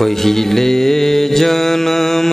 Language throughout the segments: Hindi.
पहिले जन्म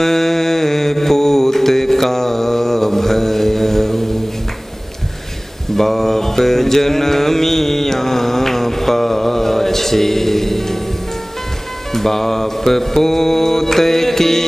पूत का भय। बाप जनमिया पाछे। बाप पूत की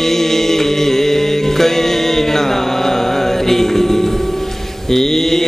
कई नारी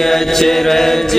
अचरज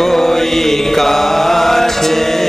कोई काछे।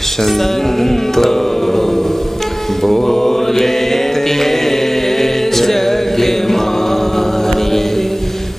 संतो बोले जग मारे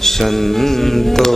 संतो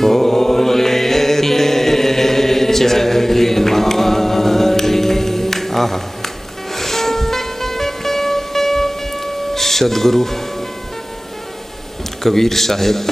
बोले जग मारे आहा। सदगुरु कबीर साहेब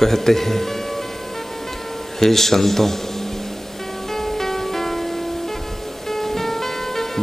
कहते हैं हे संतों,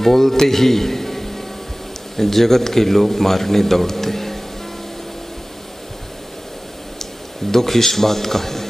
बोलते ही जगत के लोग मारने दौड़ते हैं। दुख इस बात का है,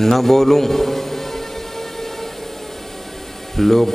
न बोलूँ, लोग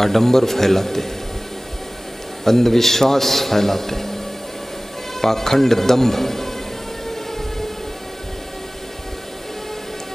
आडंबर फैलाते अंधविश्वास फैलाते पाखंड दंभ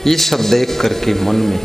ये सब देख करके मन में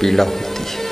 पीड़ा होती है।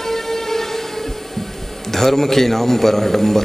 धर्म के नाम पर आडंबर,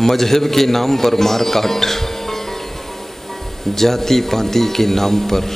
मज़हब के नाम पर मारकाट जाति पाति के नाम पर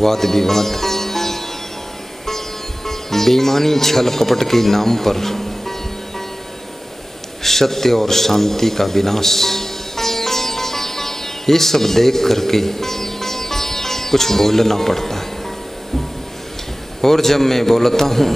वाद विवाद, बेईमानी छल कपट के नाम पर सत्य और शांति का विनाश, ये सब देख करके कुछ बोलना पड़ता है। और जब मैं बोलता हूँ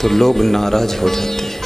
तो लोग नाराज़ हो जाते हैं।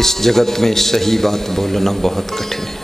इस जगत में सही बात बोलना बहुत कठिन है।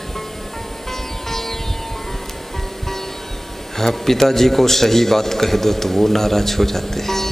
हाँ पिताजी को सही बात कह दो तो वो नाराज़ हो जाते हैं।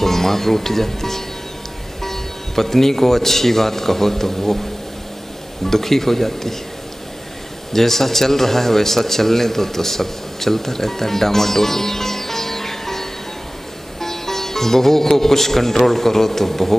तो मार उठ जाती है। पत्नी को अच्छी बात कहो तो वो दुखी हो जाती है। जैसा चल रहा है, वैसा चलने दो तो सब चलता रहता है डामाडोल बहू को कुछ कंट्रोल करो तो बहू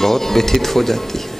बहुत व्यथित हो जाती है।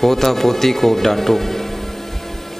पोता पोती को डांटो,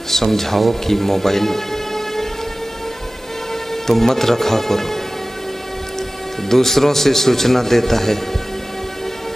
समझाओ कि मोबाइल तो मत रखा करो। दूसरों से सूचना देता है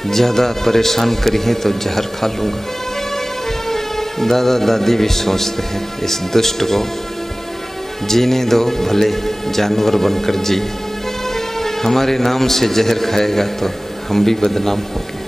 ज़्यादा परेशान करिए तो जहर खा लूँगा। दादा दादी भी सोचते हैं, इस दुष्ट को जीने दो, भले जानवर बनकर जी। हमारे नाम से जहर खाएगा तो हम भी बदनाम होंगे।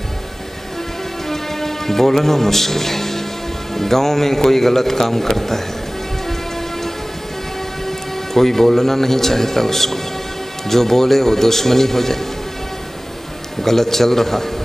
बोलना मुश्किल है। गाँव में कोई गलत काम करता है। कोई बोलना नहीं चाहता उसको। जो बोले वो दुश्मनी हो जाए। गलत चल रहा है।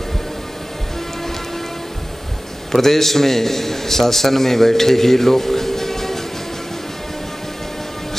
प्रदेश में शासन में बैठे हुए लोग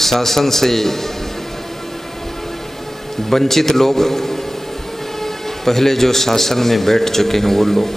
शासन से वंचित लोग, पहले जो शासन में बैठ चुके हैं वो लोग,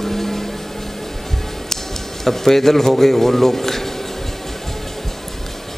अब पैदल हो गए वो लोग,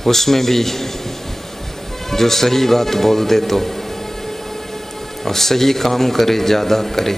उसमें भी जो सही बात बोल दे तो और सही काम करे, ज़्यादा करे,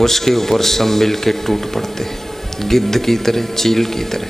उसके ऊपर सब मिल के टूट पड़ते हैं। गिद्ध की तरह, चील की तरह।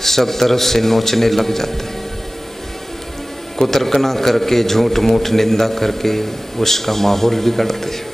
सब तरफ़ से नोचने लग जाते हैं। कुतरकना करके झूठ मूठ निंदा करके उसका माहौल बिगड़ते हैं।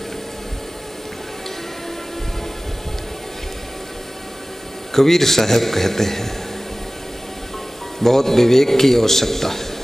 कबीर साहब कहते हैं, बहुत विवेक की आवश्यकता है।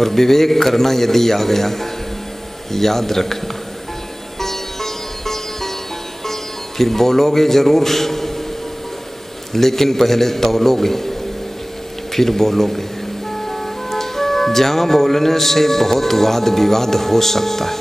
और विवेक करना यदि आ गया, याद रखना। फिर बोलोगे ज़रूर, लेकिन पहले तौलोगे, फिर बोलोगे। जहाँ बोलने से बहुत वाद विवाद हो सकता है,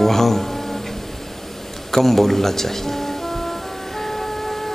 वहाँ कम बोलना चाहिए।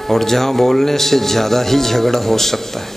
और जहाँ बोलने से ज़्यादा ही झगड़ा हो सकता है,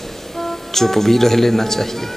चुप भी रह लेना चाहिए।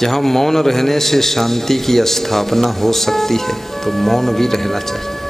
जहाँ मौन रहने से शांति की स्थापना हो सकती है तो मौन भी रहना चाहिए।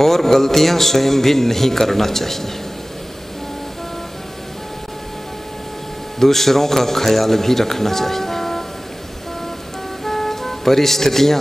और गलतियाँ स्वयं भी नहीं करना चाहिए। दूसरों का ख्याल भी रखना चाहिए। परिस्थितियाँ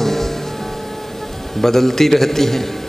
बदलती रहती हैं।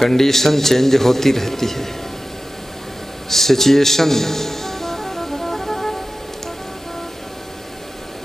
कंडीशन चेंज होती रहती है। सिचुएशन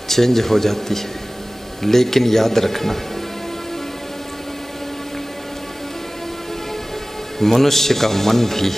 चेंज हो जाती है। लेकिन याद रखना मनुष्य का मन भी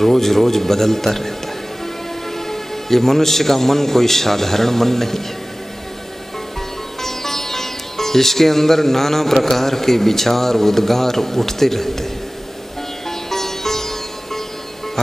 रोज रोज बदलता रहता है। ये मनुष्य का मन कोई साधारण मन नहीं है। इसके अंदर नाना प्रकार के विचार, उद्गार उठते रहते हैं।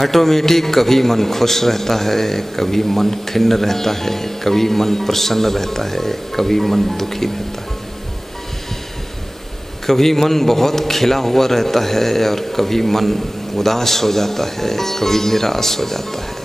ऑटोमेटिक कभी मन खुश रहता है, कभी मन खिन्न रहता है, कभी मन प्रसन्न रहता है, कभी मन दुखी रहता है। कभी मन बहुत खिला हुआ रहता है और कभी मन उदास हो जाता है, कभी निराश हो जाता है।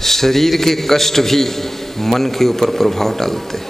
शरीर के कष्ट भी मन के ऊपर प्रभाव डालते हैं।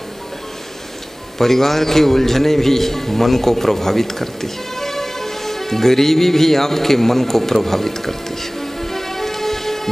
परिवार की उलझने भी मन को प्रभावित करती है। गरीबी भी आपके मन को प्रभावित करती है।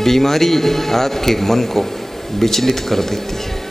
बीमारी आपके मन को विचलित कर देती है।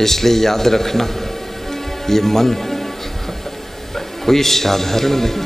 इसलिए याद रखना, ये मन कोई साधारण नहीं।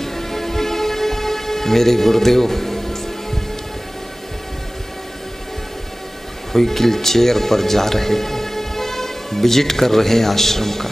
मेरे गुरुदेव व्हीकल चेयर पर जा रहे हैं, विज़िट कर रहे हैं आश्रम का।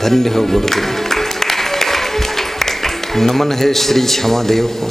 धन्य हो गुरुदेव। नमन है श्री क्षमा देव को।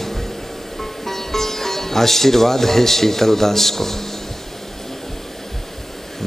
आशीर्वाद है शीतल दास को।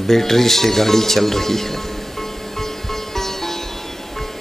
बैटरी से गाड़ी चल रही है।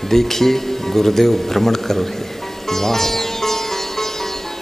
देखिए गुरुदेव भ्रमण कर रहे हैं। वाह।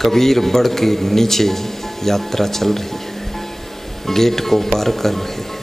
कबीर बड़ के नीचे यात्रा चल रही है। गेट को पार कर रहे हैं।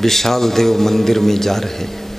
विशाल देव मंदिर में जा रहे हैं।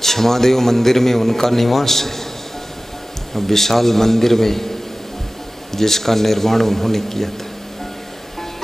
क्षमादेव मंदिर में उनका निवास है। विशाल मंदिर में जिसका निर्माण उन्होंने किया था,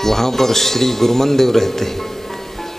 वहाँ पर श्री गुरुमनदेव रहते हैं।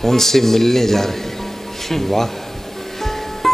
उनसे मिलने जा रहे हैं। वाह।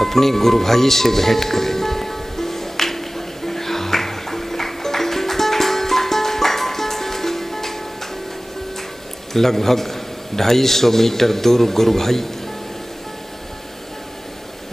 अपने गुरु भाई से भेंट करेंगे लगभग ढाई सौ मीटर दूर गुरु भाई।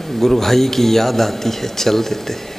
गुरु भाई की याद आती है, चल देते हैं।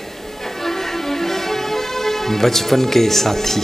बचपन के साथी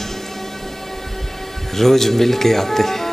रोज मिल के आते हैं।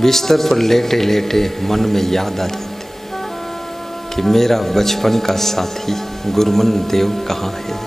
बिस्तर पर लेटे लेटे मन में याद आ जाती कि मेरा बचपन का साथी गुरुमन देव कहाँ है?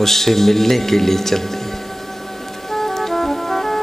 उससे मिलने के लिए चलते।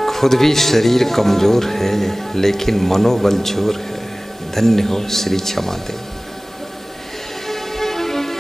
खुद भी शरीर कमज़ोर है, लेकिन मनोबल ज़ोर है। धन्य हो श्री क्षमा देव।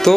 तो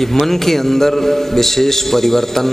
ये मन के अंदर विशेष परिवर्तन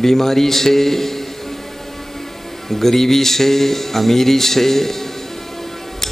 बीमारी से, गरीबी से, अमीरी से,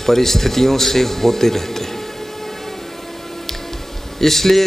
परिस्थितियों से होते रहते हैं। इसलिए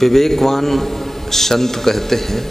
विवेकवान संत कहते हैं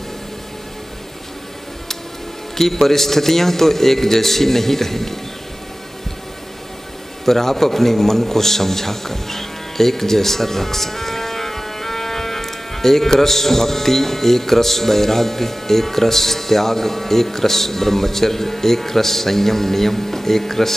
कि परिस्थितियाँ तो एक जैसी नहीं रहेंगी, पर आप अपने मन को समझाकर एक जैसा रख सकते एक रस भक्ति एक रस वैराग्य एक रस त्याग एक रस ब्रह्मचर्य एक रस संयम नियम एक रस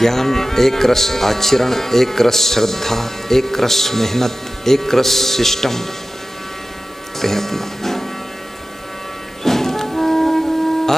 ज्ञान एक रस आचरण एक रस श्रद्धा एक रस मेहनत एक रस सिस्टम हैं अपना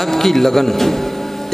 आपकी लगन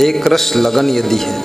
एक रस लगन यदि है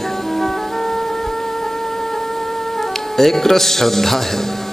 एक रस श्रद्धा है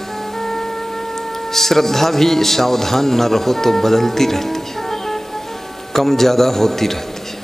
श्रद्धा भी सावधान न रहो तो बदलती रहती है। कम ज़्यादा होती रहती है।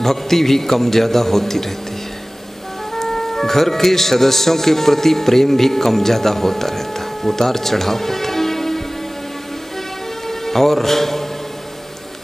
भक्ति भी कम ज़्यादा होती रहती है। घर के सदस्यों के प्रति प्रेम भी कम ज़्यादा होता रहता है। उतार चढ़ाव होता है। और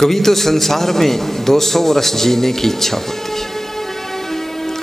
कभी तो संसार में 200 वर्ष जीने की इच्छा होती है।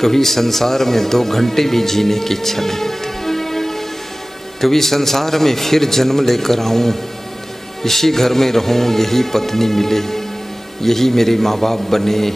कभी संसार में दो घंटे भी जीने की इच्छा नहीं होती। कभी संसार में फिर जन्म लेकर आऊँ। इसी घर में रहूँ, यही पत्नी मिले, यही मेरे माँ बाप बने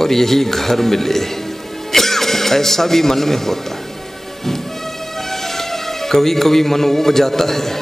और यही घर मिले। ऐसा भी मन में होता है। कभी कभी मन उब जाता है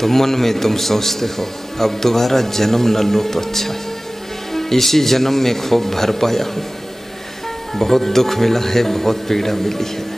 तो मन में तुम सोचते हो, अब दोबारा जन्म न लो तो अच्छा है। इसी जन्म में खूब भर पाया हूँ। बहुत दुख मिला है, बहुत पीड़ा मिली है।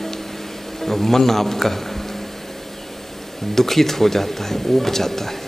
और मन आपका दुखित हो जाता है उब जाता है।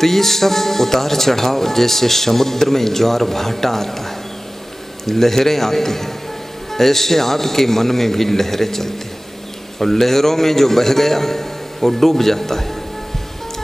तो ये सब उतार चढ़ाव जैसे समुद्र में ज्वार भाटा आता है, लहरें आती हैं, ऐसे आपके मन में भी लहरें चलती हैं। और लहरों में जो बह गया, वो डूब जाता है।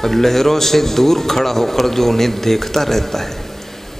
और लहरों से दूर खड़ा होकर जो उन्हें देखता रहता है,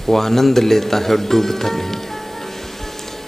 वो आनंद लेता है और डूबता नहीं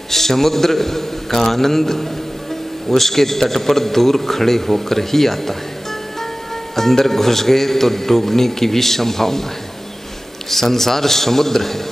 समुद्र का आनंद उसके तट पर दूर खड़े होकर ही आता है। अंदर घुस गए तो डूबने की भी संभावना है। संसार समुद्र है,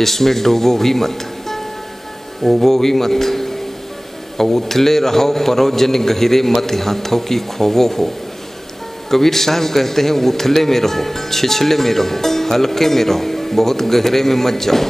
इसमें डूबो भी मत, उबो भी मत, और उथले रहो परो जन गहरे मत, हाथों की खोवो हो। कबीर साहब कहते हैं, उथले में रहो, छिछले में रहो, हल्के में रहो, बहुत गहरे में मत जाओ।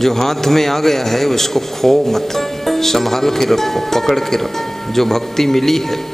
जो हाथ में आ गया है, उसको खो मत। संभाल के रखो, पकड़ के रखो। जो भक्ति मिली है,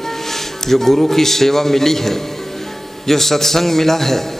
जो गुरु की सेवा मिली है, जो सत्संग मिला है,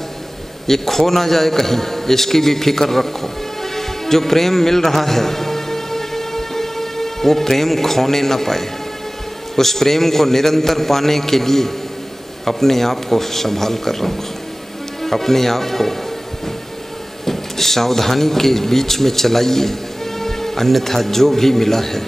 ये खो ना जाए कहीं, इसकी भी फ़िक्र रखो। जो प्रेम मिल रहा है, वो प्रेम खोने ना पाए। उस प्रेम को निरंतर पाने के लिए अपने आप को संभाल कर रखो। अपने आप को सावधानी के बीच में चलाइए। अन्यथा जो भी मिला है,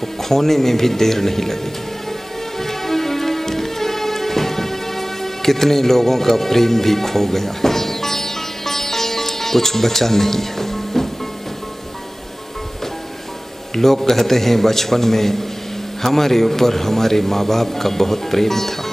वो खोने में भी देर नहीं लगी। कितने लोगों का प्रेम भी खो गया है। कुछ बचा नहीं है। लोग कहते हैं, बचपन में हमारे ऊपर हमारे माँ बाप का बहुत प्रेम था,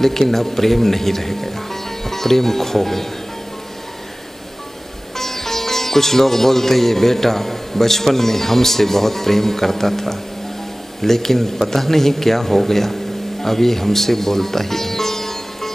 लेकिन अब प्रेम नहीं रह गया, अब प्रेम खो गया। कुछ लोग बोलते, ये बेटा बचपन में हमसे बहुत प्रेम करता था, लेकिन पता नहीं क्या हो गया अभी हमसे बोलता ही नहीं,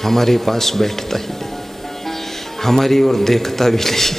हमारे पास बैठता ही नहीं, हमारी ओर देखता भी नहीं,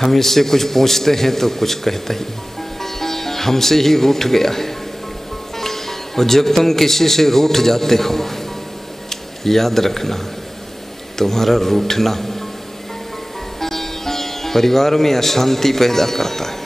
हम इससे कुछ पूछते हैं तो कुछ कहता ही नहीं, हमसे ही रूठ गया है, और जब तुम किसी से रूठ जाते हो, याद रखना, तुम्हारा रूठना परिवार में अशांति पैदा करता है,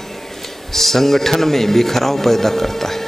संगठन में बिखराव पैदा करता है।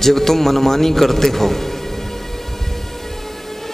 जब तुम मनमानी करते हो,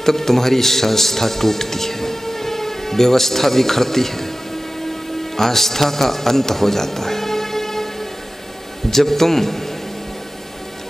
तब तुम्हारी संस्था टूटती है, व्यवस्था बिखरती है, आस्था का अंत हो जाता है। जब तुम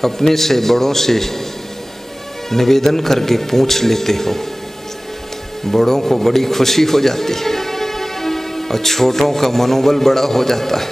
अपने से बड़ों से निवेदन करके पूछ लेते हो बड़ों को बड़ी खुशी हो जाती है और छोटों का मनोबल बड़ा हो जाता है।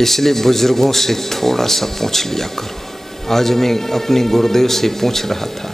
इसलिए बुज़ुर्गों से थोड़ा सा पूछ लिया करो। आज मैं अपने गुरुदेव से पूछ रहा था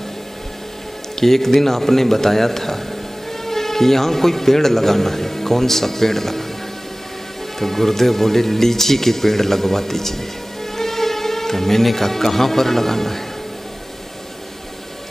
कि एक दिन आपने बताया था कि यहाँ कोई पेड़ लगाना है। कौन सा पेड़ लगाना है? तो गुरुदेव बोले, लीची के पेड़ लगवा दीजिए। तो मैंने कहा, कहाँ पर लगाना है?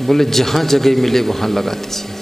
बोले, जहाँ जगह मिले वहाँ लगा दीजिए।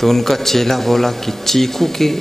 तो उनका चेला बोला कि, चीकू के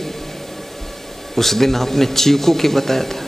उस दिन आपने चीकू के बताया था।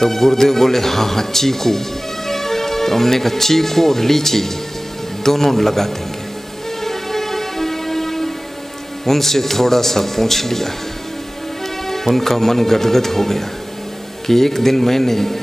तो गुरुदेव बोले हाँ हाँ चीकू। तो हमने कहा, चीकू और लीची दोनों लगा देंगे। उनसे थोड़ा सा पूछ लिया। उनका मन गदगद हो गया कि एक दिन मैंने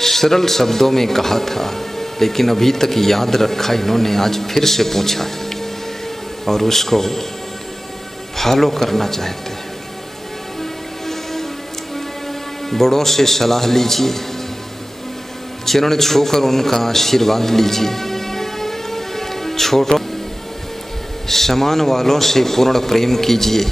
सरल शब्दों में कहा था लेकिन अभी तक याद रखा इन्होंने, आज फिर से पूछा है और उसको फॉलो करना चाहते हैं। बड़ों से सलाह लीजिए चरण छूकर उनका आशीर्वाद लीजिए। छोटों, समान वालों से पूर्ण प्रेम कीजिए।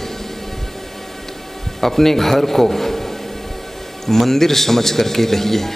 अपने घर को मंदिर समझ करके रहिए।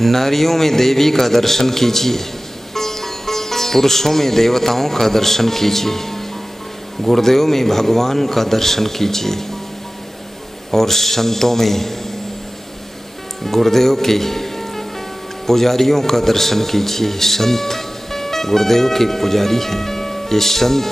नारियों में देवी का दर्शन कीजिए, पुरुषों में देवताओं का दर्शन कीजिए, गुरुदेव में भगवान का दर्शन कीजिए और संतों में गुरुदेव के पुजारियों का दर्शन कीजिए। संत, गुरुदेव के पुजारी हैं। ये संत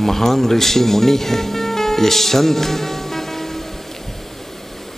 महान ऋषि मुनि हैं। ये संत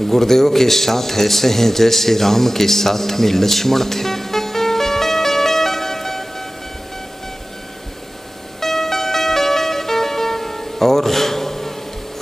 गुरुदेव के साथ ऐसे हैं जैसे राम के साथ में लक्ष्मण थे। और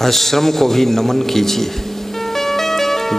आश्रम को भी नमन कीजिए।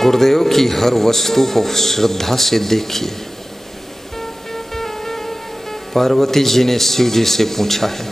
गुरुदेव की हर वस्तु को श्रद्धा से देखिए। पार्वती जी ने शिव जी से पूछा है,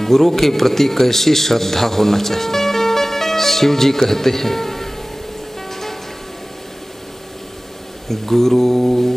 गुरु के प्रति कैसी श्रद्धा होना चाहिए? शिव जी कहते हैं गुरु।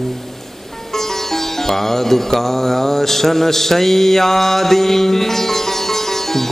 पादुकासन शय्यादि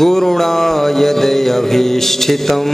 गुरुणा यदयभीष्ठितम्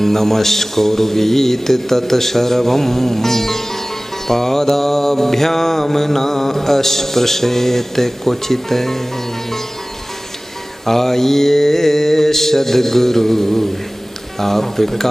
नमस्कुर्वीत तत्सर्वं पादाभ्याम न अस्पृशेत क्वचित। आइए सदगुरु। आपका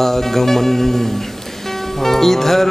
आगमन इधर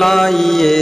लाइए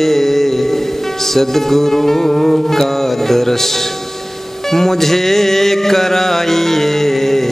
सदगुरु का दर्श। मुझे कराइए,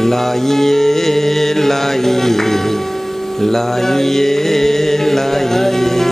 लाइए लाइए लाइए लाइए।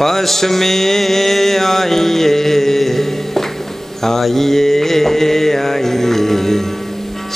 पास में आइए आइए आइए।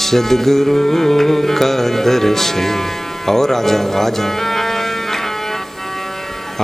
सदगुरु का दर्शन। और आ जाओ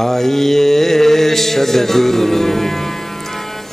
आइए सदगुरु,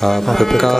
आपका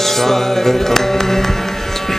स्वागतम।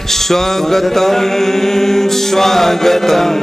स्वागतं स्वागतं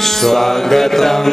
स्वागतं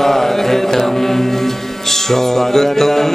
स्वागतं स्वागतं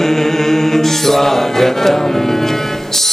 स्वागतं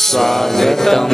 स्वागतं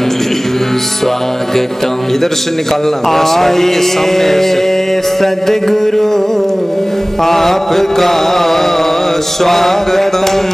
स्वागतम। इधर से निकालना के सामने सदगुरु आपका स्वागतम।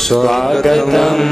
स्वागतम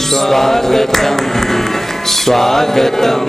स्वागतं स्वागतं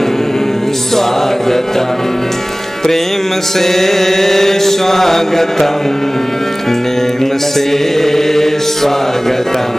स्वागतं प्रेम से स्वागतम नेम से स्वागतं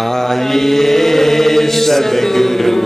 आइए सदगुरु,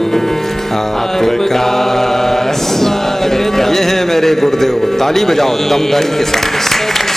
आपका ये है मेरे गुरुदेव, ताली बजाओ दमदारी के साथ।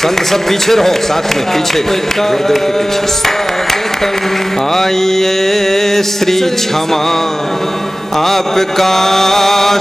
संत सब पीछे रहो, साथ में पीछे गुरुदेव के पीछे। आइए श्री क्षमा, आपका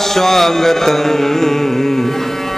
स्वागतम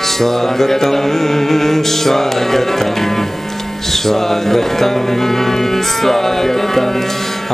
स्वागतम स्वागतम। स्वागतम। स्वागतं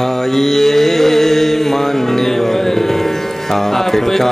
आइए मान्यवर आपका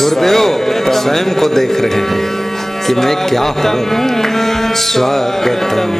गुरुदेव स्वयं को देख रहे हैं कि मैं क्या हूँ। स्वागतम।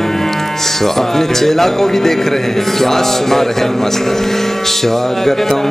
स्व अपने चेला को भी देख रहे हैं। क्या सुना रहे हैं मस्त। स्वागतम।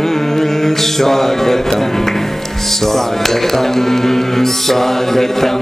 स्वागतम। स्वागतम स्वागतं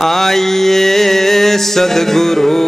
आइए सदगुरु,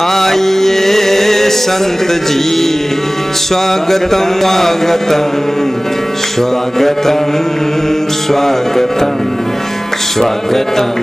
आइए संत जी, स्वागतम स्वागतम स्वागतम स्वागतम स्वागतं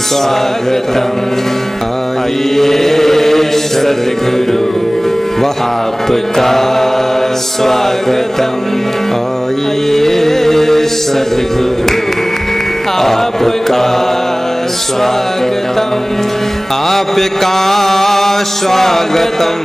स्वागतं आइए सदगुरु। वाह आपका स्वागतं आइए सदगुरु, आपका स्वागतं आपका स्वागतम,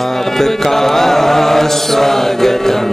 आपका स्वागतं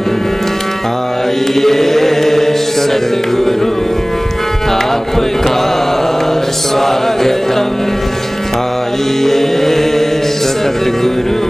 आइए सदगुरु, आपका स्वागतं आइए सदगुरु।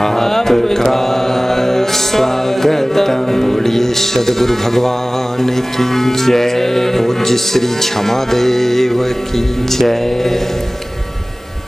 आपका स्वागतं बोलिए सदगुरु भगवान की जय पूज्य श्री क्षमा देव की। जय।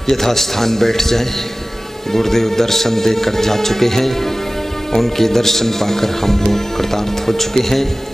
यथास्थान बैठ जाए। गुरुदेव दर्शन देकर जा चुके हैं। उनके दर्शन पाकर हम लोग कृतार्थ हो चुके हैं।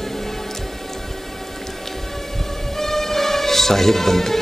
साहिब बंद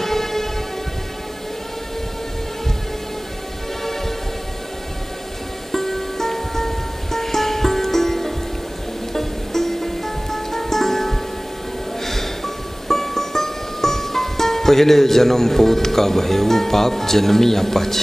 पहले जन्म पोत का भयऊ पाप जन्मी पाछ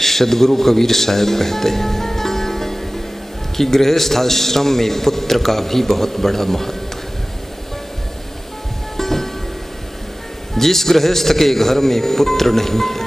सदगुरु कबीर साहब कहते हैं कि गृहस्थ आश्रम में पुत्र का भी बहुत बड़ा महत्व है। जिस गृहस्थ के घर में पुत्र नहीं है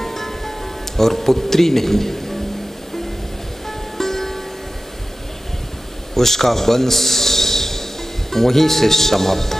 और पुत्री नहीं है, उसका वंश वहीं से समाप्त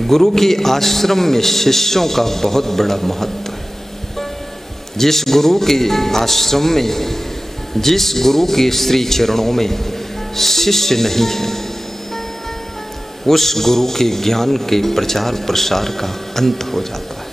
गुरु की आश्रम में शिष्यों का बहुत बड़ा महत्व है। जिस गुरु के आश्रम में, जिस गुरु के श्री चरणों में शिष्य नहीं है, उस गुरु के ज्ञान के प्रचार प्रसार का अंत हो जाता है।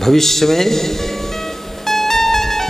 भविष्य में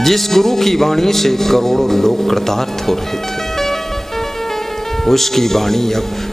जिस गुरु की वाणी से करोड़ों लोग कृतार्थ हो रहे थे, उसकी वाणी अब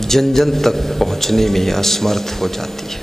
जन जन तक पहुँचने में असमर्थ हो जाती है।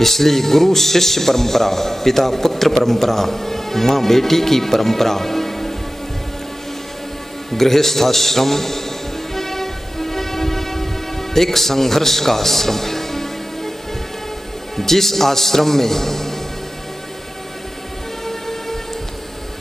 इसलिए गुरु शिष्य परंपरा, पिता पुत्र परंपरा, माँ बेटी की परंपरा, गृहस्थाश्रम एक संघर्ष का आश्रम है। जिस आश्रम में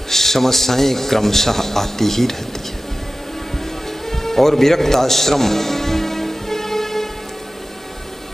समस्याएँ क्रमशः आती ही रहती है। और विरक्त आश्रम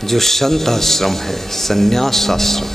जो संत आश्रम है संन्यास आश्रम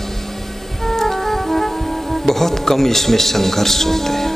बहुत कम इसमें संघर्ष होते हैं।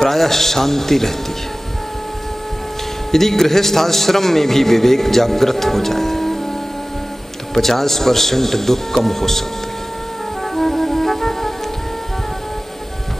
प्रायः शांति रहती है। यदि गृहस्थ आश्रम में भी विवेक जागृत हो जाए तो 50 परसेंट दुख कम हो सकते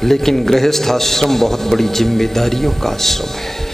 लेकिन गृहस्थ आश्रम बहुत बड़ी जिम्मेदारियों का आश्रम है।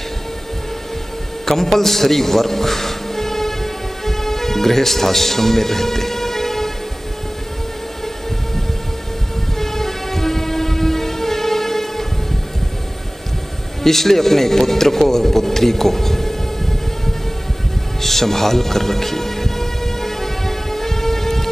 कंपलसरी वर्क गृहस्थ आश्रम में रहते हैं। इसलिए अपने पुत्र को और पुत्री को संभाल कर रखिए।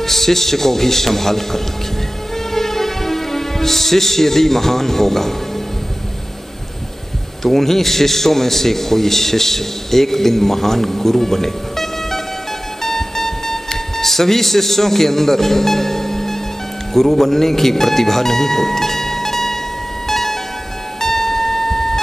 शिष्य को भी संभाल कर रखिए। शिष्य यदि महान होगा तो उन्हीं शिष्यों में से कोई शिष्य एक दिन महान गुरु बनेगा सभी शिष्यों के अंदर गुरु बनने की प्रतिभा नहीं होती।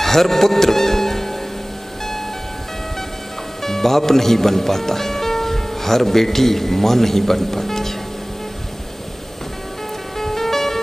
हर पुत्र बाप नहीं बन पाता है हर बेटी माँ नहीं बन पाती। है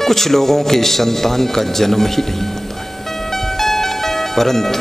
कुछ लोगों के संतान का जन्म ही नहीं होता है। परंतु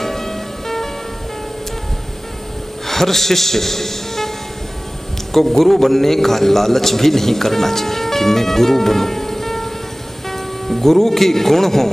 हर शिष्य को गुरु बनने का लालच भी नहीं करना चाहिए कि मैं गुरु बनूं। गुरु की गुण हो,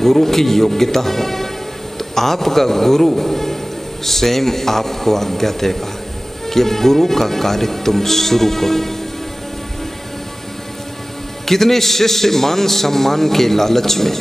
गुरु की योग्यता हो तो आपका गुरु स्वयं आपको आज्ञा देगा कि अब गुरु का कार्य तुम शुरू करो। कितने शिष्य मान सम्मान के लालच में।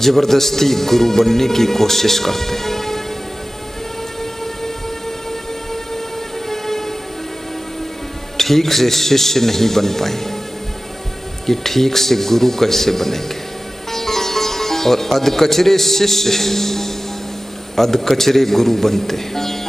ज़बरदस्ती गुरु बनने की कोशिश करते हैं। ठीक से शिष्य नहीं बन पाए, कि ठीक से गुरु कैसे बनेंगे। और अधकचरे शिष्य, अधकचरे गुरु बनते हैं।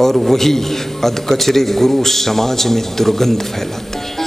और वही अधकचरे गुरु समाज में दुर्गंध फैलाते हैं।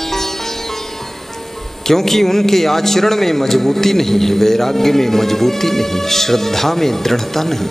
क्योंकि उनके आचरण में मजबूती नहीं है, वैराग्य में मजबूती नहीं, श्रद्धा में दृढ़ता नहीं,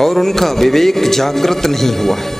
और उनका विवेक जागृत नहीं हुआ है।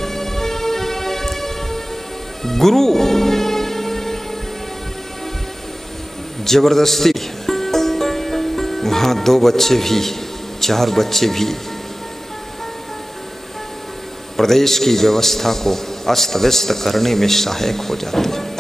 गुरु ज़बरदस्ती, वहाँ दो बच्चे भी, चार बच्चे भी प्रदेश की व्यवस्था को अस्त व्यस्त करने में सहायक हो जाते हैं।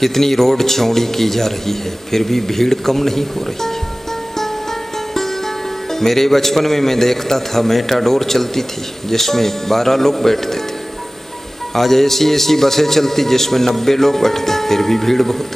कितनी रोड चौड़ी की जा रही है, फिर भी भीड़ कम नहीं हो रही है। मेरे बचपन में मैं देखता था, मेटाडोर चलती थी, जिसमें बारह लोग बैठते थे। आज ऐसी ऐसी बसें चलती, जिसमें नब्बे लोग बैठते फिर भी भीड़ बहुत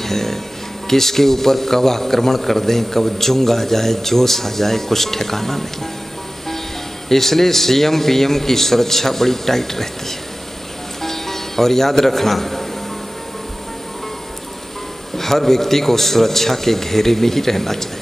है। किसके ऊपर कब आक्रमण कर दें, कब जुंग आ जाए, जोश आ जाए, कुछ ठिकाना नहीं। इसलिए सीएम, पीएम की सुरक्षा बड़ी टाइट रहती है। और याद रखना, हर व्यक्ति को सुरक्षा के घेरे में ही रहना चाहिए।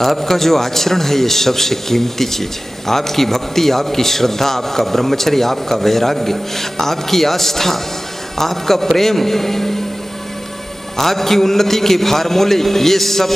आपका जो आचरण है, ये सबसे कीमती चीज़ है। आपकी भक्ति, आपकी श्रद्धा, आपका ब्रह्मचर्य, आपका वैराग्य, आपकी आस्था, आपका प्रेम आपकी उन्नति के फार्मूले ये सब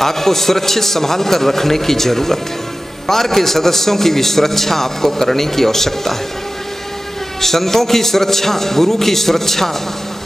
आपको सुरक्षित संभाल कर रखने की ज़रूरत है। परिवार के सदस्यों की भी सुरक्षा आपको करने की आवश्यकता है। संतों की सुरक्षा, गुरु की सुरक्षा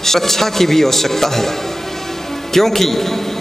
सुरक्षा की भी आवश्यकता है। क्योंकि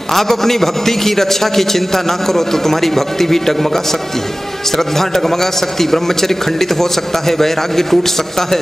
आप अपनी भक्ति की रक्षा की चिंता ना करो तो तुम्हारी भक्ति भी डगमगा सकती है। श्रद्धा डगमगा सकती, ब्रह्मचर्य खंडित हो सकता है, वैराग्य टूट सकता है।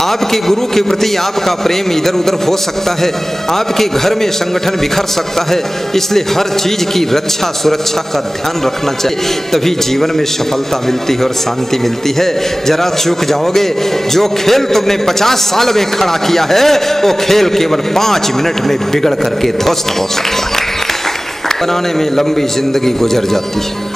आपके गुरु के प्रति आपका प्रेम इधर उधर हो सकता है। आपके घर में संगठन बिखर सकता है। इसलिए हर चीज़ की रक्षा सुरक्षा का ध्यान रखना चाहिए। तभी जीवन में सफलता मिलती है और शांति मिलती है। जरा चूक जाओगे, जो खेल तुमने पचास साल में खड़ा किया है, वो खेल केवल पाँच मिनट में बिगड़ करके ध्वस्त हो सकता है। बनाने में लंबी ज़िंदगी गुजर जाती है।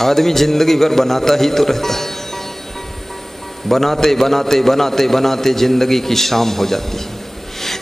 आदमी ज़िंदगी भर बनाता ही तो रहता है। बनाते बनाते बनाते बनाते ज़िंदगी की शाम हो जाती है।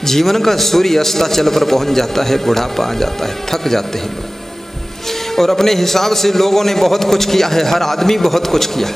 जीवन का सूर्य अस्ताचल पर पहुँच जाता है, बुढ़ापा आ जाता है, थक जाते हैं लोग। और अपने हिसाब से लोगों ने बहुत कुछ किया है, हर आदमी बहुत कुछ किया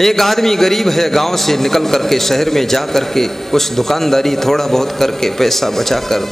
एक आदमी गरीब है, गाँव से निकल करके, शहर में जा करके कुछ दुकानदारी थोड़ा बहुत करके, पैसा बचा कर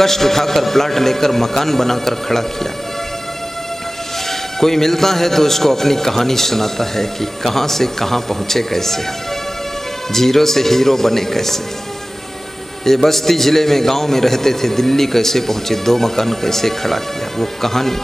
कष्ट उठाकर, प्लाट लेकर, मकान बनाकर खड़ा किया। कोई मिलता है तो उसको अपनी कहानी सुनाता है कि कहाँ से कहाँ पहुँचे कैसे ज़ीरो से हीरो बने कैसे ये बस्ती ज़िले में, गाँव में रहते थे, दिल्ली कैसे पहुँचे, दो मकान कैसे खड़ा किया, वो कहानी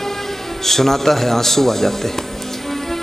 सुनाता है, आँसू आ जाते हैं।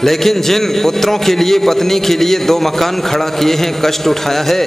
लेकिन जिन पुत्रों के लिए, पत्नी के लिए दो मकान खड़ा किए हैं, कष्ट उठाया है,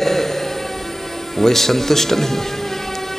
वे संतुष्ट नहीं है।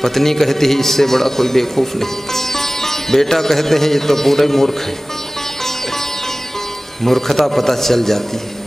पत्नी कहती है, इससे बड़ा कोई बेवकूफ़ नहीं। बेटा कहते हैं, ये तो पूरे मूर्ख है। मूर्खता पता चल जाती है।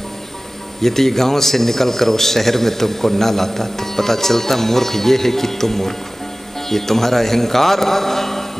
यदि गाँव से निकल कर उस शहर में तुमको ना लाता तो पता चलता मूर्ख ये है कि तुम मूर्ख हो। ये तुम्हारा अहंकार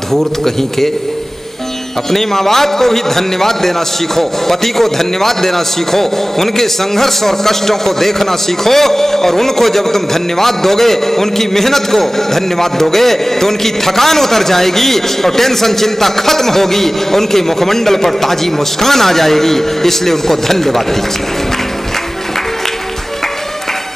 धूर्त कहीं के अपने माँ बाप को भी धन्यवाद देना सीखो, पति को धन्यवाद देना सीखो, उनके संघर्ष और कष्टों को देखना सीखो और उनको जब तुम धन्यवाद दोगे, उनकी मेहनत को धन्यवाद दोगे तो उनकी थकान उतर जाएगी और टेंशन, चिंता खत्म होगी, उनके मुखमंडल पर ताजी मुस्कान आ जाएगी, इसलिए उनको धन्यवाद दीजिए।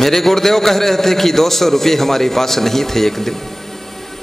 मेरे गुरुदेव कह रहे थे कि दो सौ रुपये हमारे पास नहीं थे एक दिन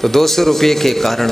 तो दो सौ रुपये के कारण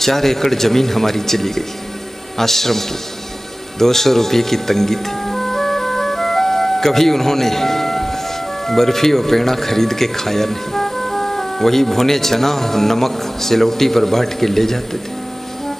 चार एकड़ ज़मीन हमारी चली गई। आश्रम की दो सौ रुपये की तंगी थी। कभी उन्होंने बर्फ़ी और पेड़ा खरीद के खाया नहीं। वही भुने चना और नमक सिलौटी पर बांट के ले जाते थे।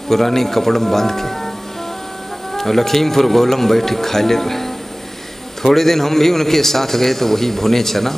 पुराने कपड़ों बाँध के। और लखीमपुर गोलम बैठ खा ले रहे थोड़े दिन हम भी उनके साथ गए तो वही भुने चना।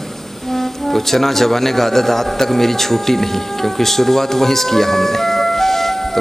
तो चना चबाने का आदत आज तक मेरी छूटी नहीं, क्योंकि शुरुआत वहीं से किया हमने।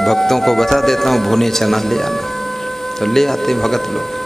तो भक्तों को बता देता हूँ, भुने चना ले आना। तो ले आते भगत लोग।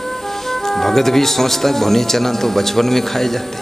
भगत भी सोचता है, भुने चना तो बचपन में खाए जाते।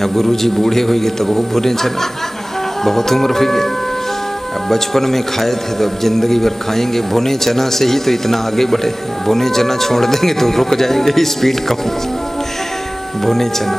या गुरु जी बूढ़े हो गए तो वो भुने चना। बहुत उम्र हो गई। अब बचपन में खाए थे तो अब ज़िंदगी भर खाएँगे। भुने चना से ही तो इतना आगे बढ़े भुने चना छोड़ देंगे तो रुक जाएँगे स्पीड कम। भुने चना।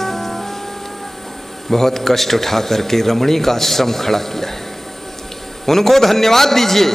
बहुत कष्ट उठा करके रमणी का आश्रम खड़ा किया है। उनको धन्यवाद दीजिए।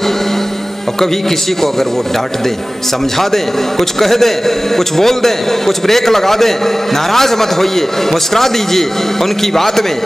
और कभी किसी को अगर वो डांट दें, समझा दें, कुछ कह दें, कुछ बोल दें, कुछ ब्रेक लगा दें, नाराज़ मत होइए, मुस्कुरा दीजिए। उनकी बात में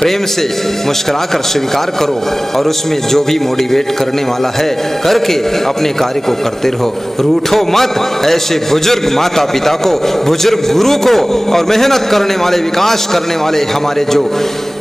प्रेम से मुस्कुरा कर स्वीकार करो और उसमें जो भी मोटिवेट करने वाला है, करके अपने कार्य को करते रहो। रूठो मत, ऐसे बुज़ुर्ग माता पिता को, बुज़ुर्ग गुरु को और मेहनत करने वाले, विकास करने वाले हमारे जो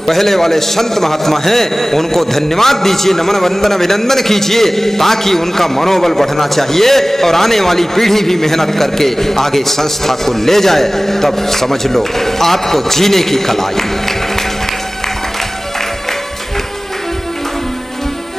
पहले वाले संत महात्मा हैं, उनको धन्यवाद दीजिए, नमन वंदन अभिनंदन कीजिए, ताकि उनका मनोबल बढ़ना चाहिए और आने वाली पीढ़ी भी मेहनत करके आगे संस्था को ले जाए। तब समझ लो, आपको जीने की कला आई।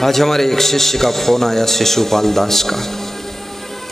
आज हमारे एक शिष्य का फ़ोन आया, शिशुपाल दास का।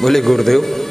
बोले, गुरुदेव,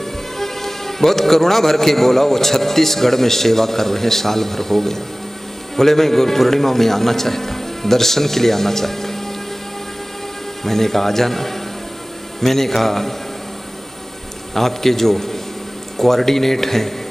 बहुत करुणा भर के बोला, वो छत्तीसगढ़ में सेवा कर रहे साल भर हो गए बोले मैं गुरु पूर्णिमा में आना चाहता दर्शन के लिए आना चाहता मैंने कहा, आ जाना। मैंने कहा, आपके जो कोऑर्डिनेट हैं,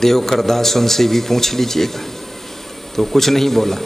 देवकर दास उनसे भी पूछ लीजिएगा। तो कुछ नहीं बोला।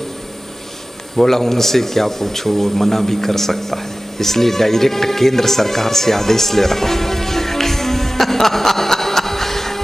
बोला, उनसे क्या पूछो मना भी कर सकता है। इसलिए डायरेक्ट केंद्र सरकार से आदेश ले रहा हूँ।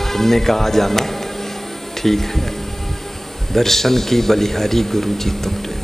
हमने कहा जाना। ठीक है। दर्शन की बलिहारी गुरु जी तुमरे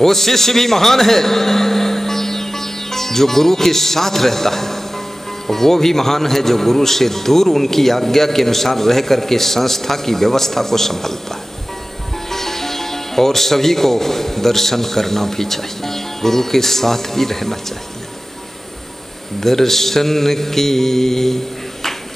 वो शिष्य भी महान है, जो गुरु के साथ रहता है। वो भी महान है जो गुरु से दूर उनकी आज्ञा के अनुसार रह करके संस्था की व्यवस्था को संभालता है। और सभी को दर्शन करना भी चाहिए, गुरु के साथ भी रहना चाहिए। दर्शन की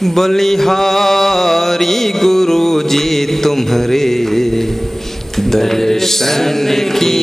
बलिहारी गुरु जी तुम्हारे दर्शन की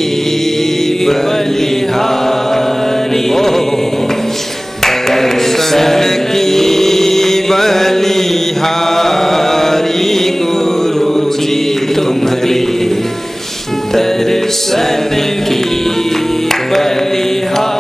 बलिहारी। दर्शन की बलिहारी गुरु जी तुम्हारे दर्शन की बलिहारी।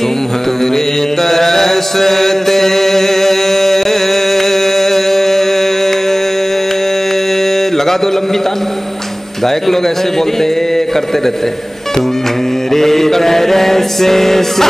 तुम्हारे दरस गायक लोग ऐसे बोलते करते रहते तुम्हारे से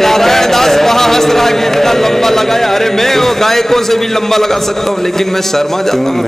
नारायण दास वहाँ हंस रहा है इतना लंबा लगाया। अरे मैं वो गायकों से भी लंबा लगा सकता हूँ लेकिन मैं शर्मा जाता हूँ।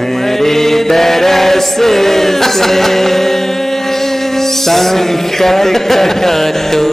संकट कटतु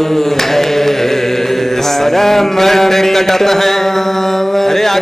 है।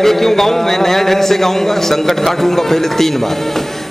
आगे क्यों गाऊं? मैं नया ढंग से गाऊँगा। संकट काटूँगा पहले तीन बार।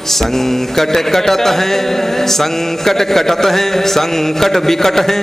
संकट कटत है, संकट कटत है, संकट विकट है,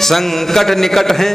संकट निकट है।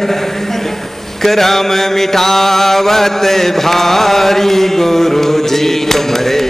क्रम मिटावत भारी गुरु जी तुमरे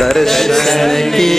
दर्शन की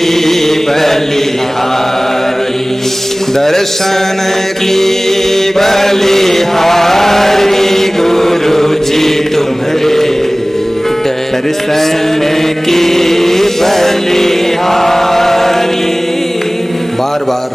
बलिहारी। दर्शन की बलिहारी गुरु जी तुम्हारे दर्शन की बलिहारी। बार बार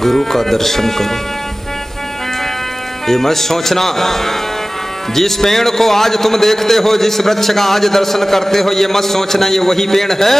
गुरु का दर्शन करो। ये मत सोचना, जिस पेड़ को आज तुम देखते हो, जिस वृक्ष का आज दर्शन करते हो, ये मत सोचना, ये वही पेड़ है।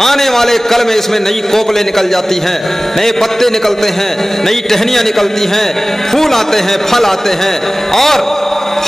आने वाले कल में इसमें नई कोपले निकल जाती हैं, नए पत्ते निकलते हैं, नई टहनियाँ निकलती हैं, फूल आते हैं, फल आते हैं, और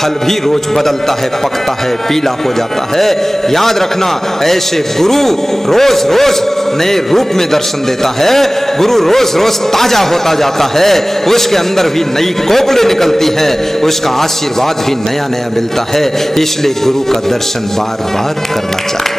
फल भी रोज बदलता है, पकता है, पीला हो जाता है। याद रखना, ऐसे गुरु रोज रोज नए रूप में दर्शन देता है। गुरु रोज रोज ताज़ा होता जाता है। उसके अंदर भी नई कोपड़े निकलती है। उसका आशीर्वाद भी नया नया मिलता है। इसलिए गुरु का दर्शन बार बार करना चाहिए।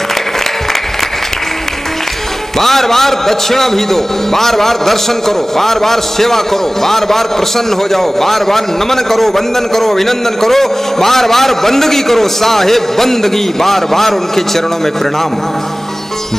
बार बार दक्षिणा भी दो बार बार दर्शन करो बार बार सेवा करो बार बार प्रसन्न हो जाओ बार बार नमन करो, वंदन करो, अभिनंदन करो बार बार बंदगी करो, साहेब बंदगी बार बार उनके चरणों में प्रणाम।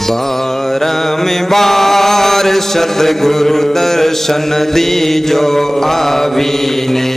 बार में बार सतगुरु दर्शन दीजो आवीने।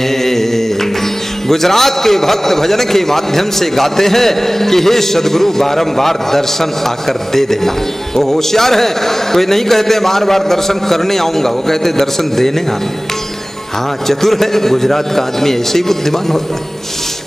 गुजरात के भक्त भजन के माध्यम से गाते हैं कि हे सदगुरु, बारंबार दर्शन आकर दे देना। वो होशियार है। कोई नहीं कहते बार बार दर्शन करने आऊँगा। वो कहते, दर्शन देने आना। हाँ चतुर है। गुजरात का आदमी ऐसे ही बुद्धिमान होता है।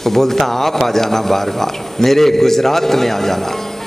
वो बोलता, आप आ जाना बार बार मेरे गुजरात में आ जाना।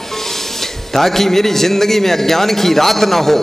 ताकि मेरी ज़िंदगी में अज्ञान की रात ना हो।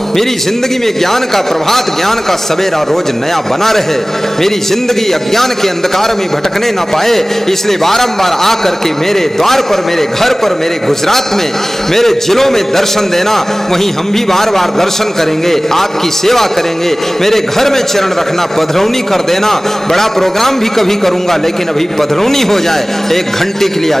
मेरी ज़िंदगी में ज्ञान का प्रभात, ज्ञान का सवेरा रोज नया बना रहे। मेरी ज़िंदगी अज्ञान के अंधकार में भटकने ना पाए। इसलिए बारंबार आकर के मेरे द्वार पर, मेरे घर पर, मेरे गुजरात में, मेरे जिलों में दर्शन देना। वहीं हम भी बार बार दर्शन करेंगे, आपकी सेवा करेंगे। मेरे घर में चरण रखना, पधरौनी कर देना। बड़ा प्रोग्राम भी कभी करूँगा, लेकिन अभी पधरौनी हो जाए। एक घंटे के लिए आ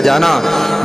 जाना।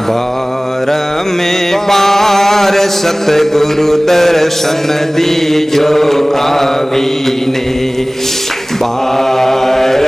बार में बार सतगुरु दर्शन दीजो आवीने बार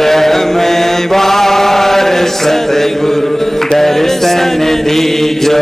में बार सतगुरु दर्शन दीजो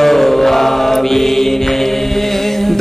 आवीने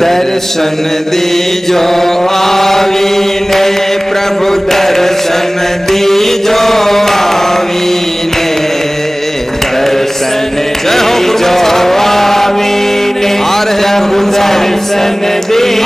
दर्शन दीजो आवीने प्रभु दर्शन दीजो आवीने आ रहे हैं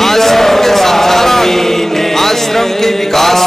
आश्रम के संचालक आवीने आश्रम के विकास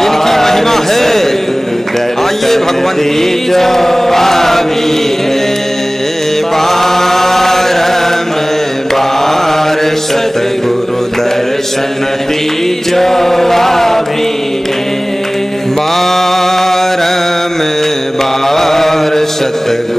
जिनकी महिमा है आइए भगवान। बारम बार सतगुरु दर्शन दीजो बारम बार सतगुरु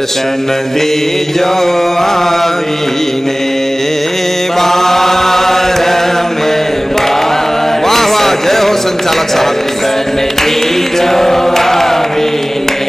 दर्शन दीजो आवीने बारम बार। वाह वाह जय हो संचालक साहब। दर्शन दीजो आवीने।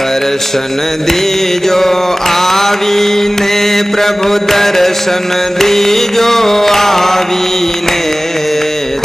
दर्शन दीजो आवीने प्रभु दर्शन दीजो आवीने।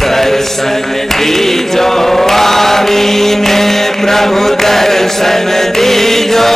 दर्शन दीजो आवीने प्रभु दर्शन दीजो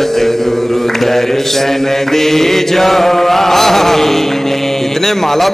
सतगुरु दर्शन दीजो आवीने इतने माला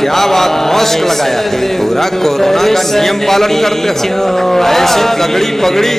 क्या बात मौसक लगाया पूरा कोरोना का नियम पालन करते हो। ऐसी तगड़ी पगड़ी।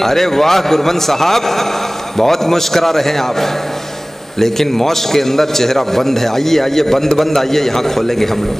अरे वाह गुरबन साहब बहुत मुस्करा रहे हैं आप। लेकिन मौस के अंदर चेहरा बंद है। आइए आइए बंद बंद आइए यहाँ खोलेंगे हम लोग।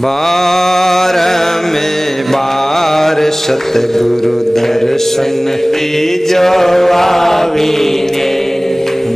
बार में बार सतगुरु दर्शन दीजो आवीने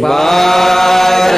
बार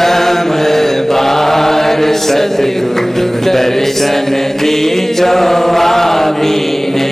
में बार सतगुरु दर्शन दीजो आवीने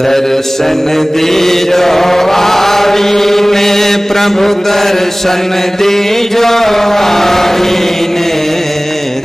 दर्शन दीजो आवीने प्रभु दर्शन दीजो आवीने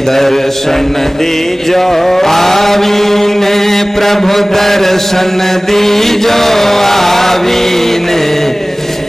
दर्शन दीजो। आवीने प्रभु दर्शन दीजो। आवीने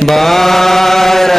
बार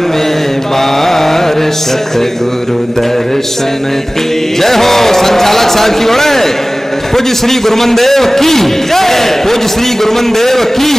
में बार सतगुरु दर्शन दी जय हो संचालक साहब की ओर पूज्य श्री गुरुमन देव की पूज श्री गुरुमन देव की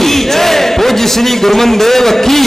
पूज्य श्री गुरुमन देव की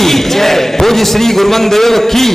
पूज्य श्री गुरुमन देव की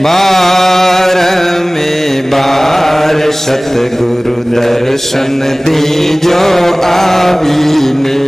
बार में बार सतगुरु दर्शन दीजो आवीने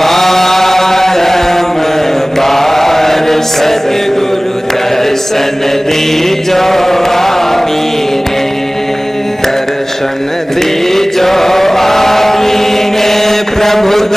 बार में बार सतगुरु दर्शन दीजो आवीने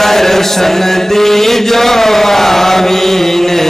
दर्शन दीजो आवीने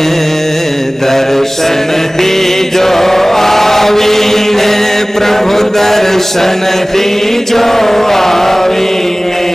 दर्शन दीजो आवीने प्रभु दर्शन दीजो आवीने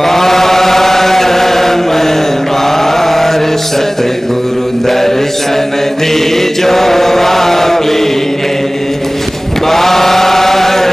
बार में बार सतगुरु दर्शन दीजो आवीने बार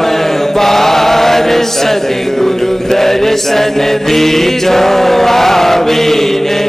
में बार सतगुरु दर्शन दीजो आवीने।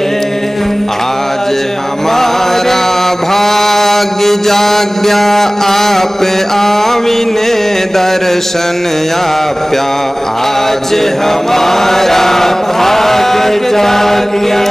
आज हमारा भाग्य जाग्या आप आविने, दर्शन आप्या। आज हमारा भाग जागिया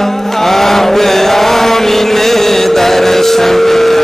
आप आविने, दर्शन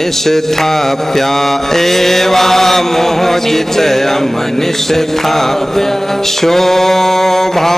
अमनिश थाप्या एवा मोजित अमनिश थाप्या शोभा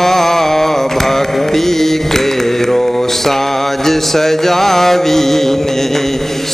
भक्ति के रो साज सजावीने।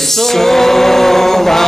शोभा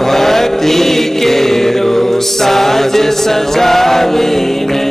भक्ति के रो साज सजावीने।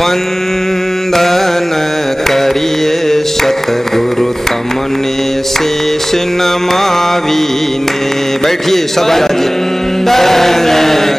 वंदन करिए शेष नमावीने बैठिए सब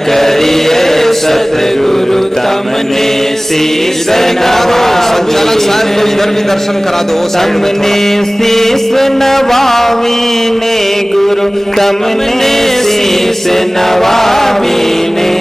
करिए सतगुरु तमने शीश संचालक साहब को इधर भी दर्शन करा दो तमने शीश नवावीने गुरु तमने शीश नवावीने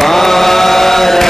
बार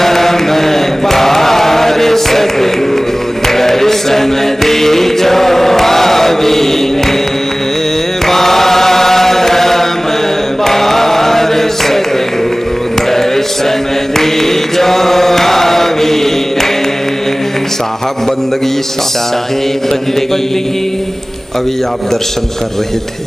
में बार सतगुरु दर्शन साहब बंदगी अभी आप दर्शन कर रहे थे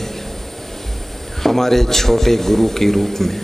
हमारे छोटे गुरु के रूप में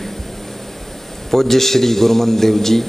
पूज्य श्री गुरुमन देव जी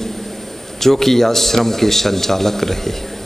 जो कि आश्रम के संचालक रहे।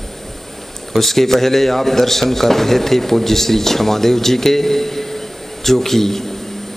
उसके पहले आप दर्शन कर रहे थे पूज्य श्री क्षमादेव जी के, जो कि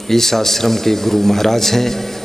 इस आश्रम के गुरु महाराज हैं,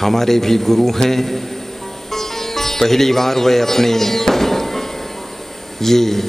हमारे भी गुरु हैं। पहली बार वह अपने ये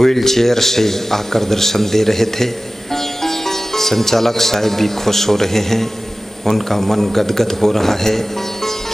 व्हील चेयर से आकर दर्शन दे रहे थे। संचालक साहब भी खुश हो रहे हैं। उनका मन गदगद हो रहा है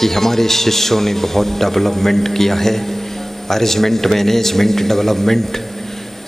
कि हमारे शिष्यों ने बहुत डेवलपमेंट किया है। अरेंजमेंट मैनेजमेंट, डेवलपमेंट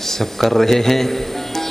सब कर रहे हैं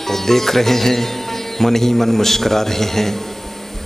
और देख रहे हैं, मन ही मन मुस्करा रहे हैं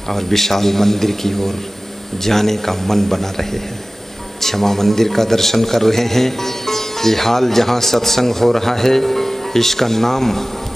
और विशाल मंदिर की ओर जाने का मन बना रहे हैं। क्षमा मंदिर का दर्शन कर रहे हैं। ये हाल जहाँ सत्संग हो रहा है, इसका नाम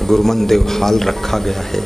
गुरुमन देव हाल रखा गया है।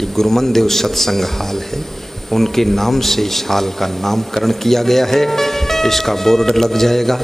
ये गुरुमन देव सत्संग हाल है। उनके नाम से इस हाल का नामकरण किया गया है। इसका बोर्ड लग जाएगा।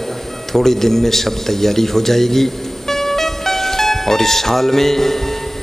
थोड़ी दिन में सब तैयारी हो जाएगी। और इस हाल में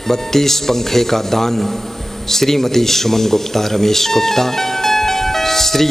बत्तीस पंखे का दान श्रीमती सुमन गुप्ता, रमेश गुप्ता, श्री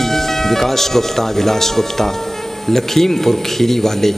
विकास गुप्ता, विलास गुप्ता, लखीमपुर खीरी वाले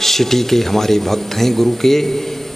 सिटी के हमारे भक्त हैं गुरु के,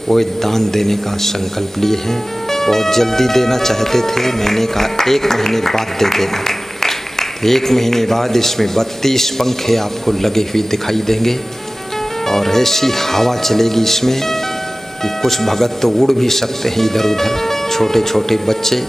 वो दान देने का संकल्प लिए हैं। और जल्दी देना चाहते थे, मैंने कहा एक महीने बाद दे देना। एक महीने बाद इसमें बत्तीस पंखे आपको लगे हुए दिखाई देंगे और ऐसी हवा चलेगी इसमें कि कुछ भगत तो उड़ भी सकते हैं इधर उधर। छोटे छोटे बच्चे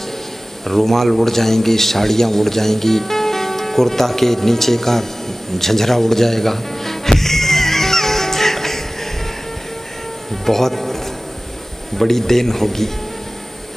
रुमाल उड़ जाएँगे, साड़ियाँ उड़ जाएँगी, कुर्ता के नीचे का झंझरा उड़ जाएगा। बहुत बड़ी देन होगी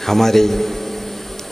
हमारे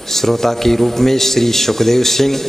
श्रोता के रूप में श्री सुखदेव सिंह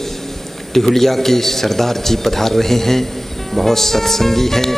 टिहुलिया के सरदार जी पधार रहे हैं। बहुत सत्संगी हैं।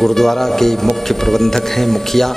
गुरुद्वारा के मुख्य प्रबंधक हैं मुखिया।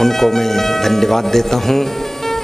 उनको मैं धन्यवाद देता हूँ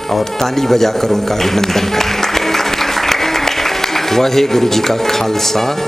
और ताली बजाकर उनका अभिनंदन करें वह गुरु जी का खालसा,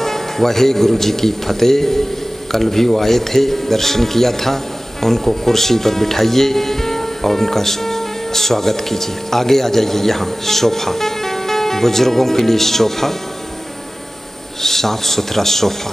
वह गुरु जी की फतेह। कल भी वो आए थे, दर्शन किया था। उनको कुर्सी पर बिठाइए और उनका स्वागत कीजिए। आगे आ जाइए यहाँ, सोफ़ा। बुज़ुर्गों के लिए सोफ़ा। साफ़ सुथरा सोफ़ा।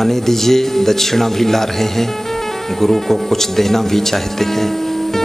आने दीजिए, दक्षिणा भी ला रहे हैं। गुरु को कुछ देना भी चाहते हैं।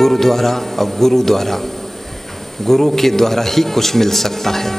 गुरु द्वारा और गुरु द्वारा। गुरु के द्वारा ही कुछ मिल सकता है।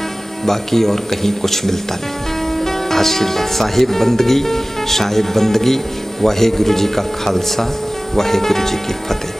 बाकी और कहीं कुछ मिलता नहीं। आशीर्वाद। साहिब बंदगी साहिब बंदगी। वाहे गुरु जी का खालसा वाहे गुरु जी की फतेह।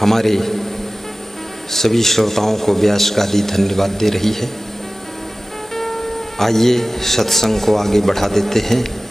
हमारे सभी श्रोताओं को व्यास का दी धन्यवाद दे रही है। आइए सत्संग को आगे बढ़ा देते हैं।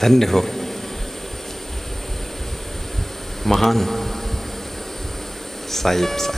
धन्य हो। महान साहिब साहिब।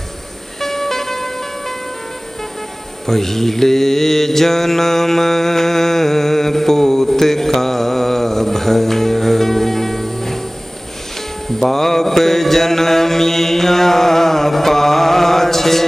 पहले जन्म पूत का भय। बाप जनमिया पाछे।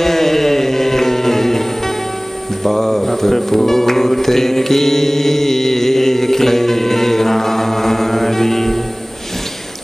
बाप पूत की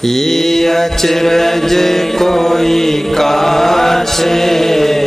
ये अचरज कोई काछे।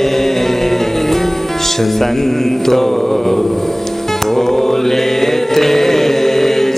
संतो बोले ते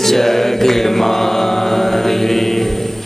जग मारे।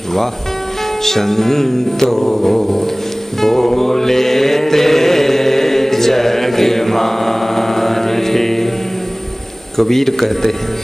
वाह। संतो बोले ते जग मारे। कबीर कहते हैं,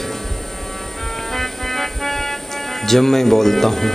जब मैं बोलता हूँ,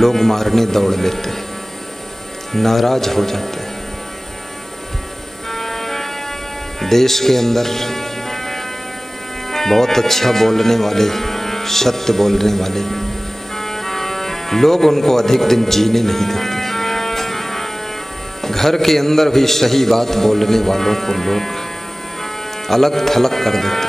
लोग मारने दौड़ लेते हैं, नाराज़ हो जाते देश के अंदर बहुत अच्छा बोलने वाले, सत्य बोलने वाले लोग उनको अधिक दिन जीने नहीं देते। घर के अंदर भी सही बात बोलने वालों को लोग अलग थलग कर देते।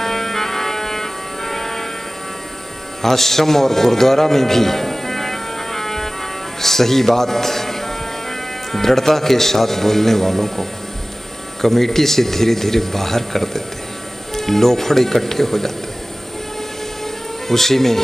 आश्रम और गुरुद्वारा में भी सही बात, दृढ़ता के साथ बोलने वालों को कमेटी से धीरे धीरे बाहर कर देते हैं। लोफड़ इकट्ठे हो जाते हैं। उसी में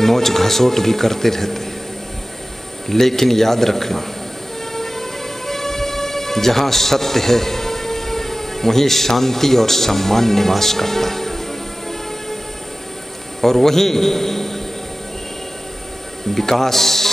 नोच घसोट भी करते रहते हैं। लेकिन याद रखना, जहाँ सत्य है, वहीं शांति और सम्मान निवास करता है। और वहीं विकास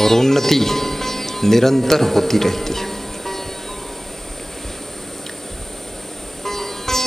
और उन्नति निरंतर होती रहती है।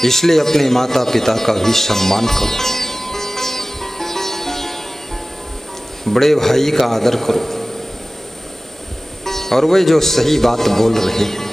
इसलिए अपने माता पिता का भी सम्मान करो। बड़े भाई का आदर करो। और वे जो सही बात बोल रहे हैं,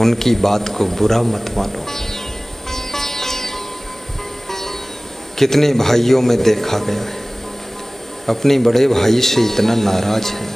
उनकी बात को बुरा मत मानो। कितने भाइयों में देखा गया है, अपने बड़े भाई से इतना नाराज़ है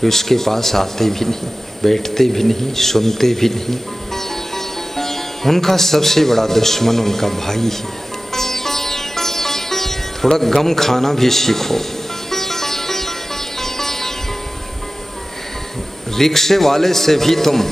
कि उसके पास आते भी नहीं, बैठते भी नहीं, सुनते भी नहीं। उनका सबसे बड़ा दुश्मन उनका भाई ही थोड़ा गम खाना भी सीखो। रिक्शे वाले से भी तुम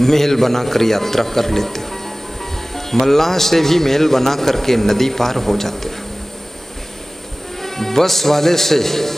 मेल बनाकर यात्रा कर लेते हो। मल्लाह से भी मेल बना करके नदी पार हो जाते हो। बस वाले से,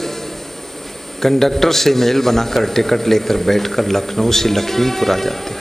कंडक्टर से मेल बनाकर टिकट लेकर बैठकर लखनऊ से लखीमपुर आ जाते हो।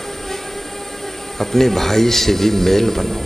अपने भाई से भी मेल बनाओ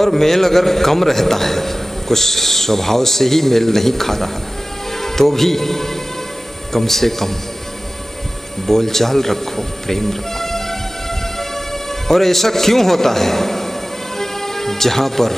और मेल अगर कम रहता है, कुछ स्वभाव से ही मेल नहीं खा रहा तो भी कम से कम बोलचाल रखो, प्रेम रखो। और ऐसा क्यों होता है? जहाँ पर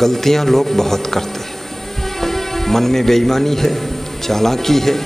गलतियाँ लोग बहुत करते हैं। मन में बेईमानी है, चालाकी है,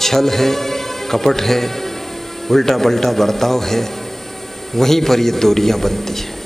छल है, कपट है उल्टा पलटा बर्ताव है, वहीं पर ये दूरियाँ बनती हैं।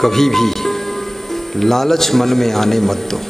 कभी भी लालच मन में आने मत दो।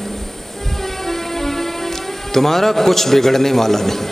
तुम्हारा कुछ बिगड़ने वाला नहीं,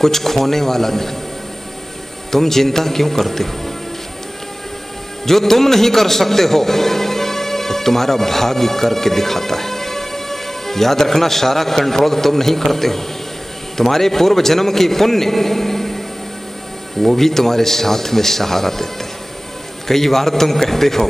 कुछ खोने वाला नहीं। तुम चिंता क्यों करते हो? जो तुम नहीं कर सकते हो तो तुम्हारा भाग्य करके दिखाता है। याद रखना, सारा कंट्रोल तुम नहीं करते हो। तुम्हारे पूर्व जन्म की पुण्य वो भी तुम्हारे साथ में सहारा देते हैं। कई बार तुम कहते हो,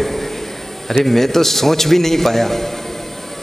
अरे, मैं तो सोच भी नहीं पाया।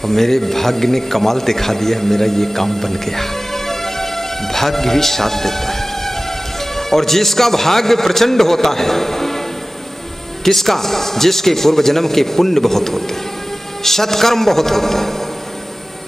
और मेरे भाग्य ने कमाल दिखा दिया मेरा ये काम बन गया भाग्य भी साथ देता है। और जिसका भाग्य प्रचंड होता है, किसका? जिसके पूर्व जन्म के पुण्य बहुत होते हैं, सत्कर्म बहुत होते हैं।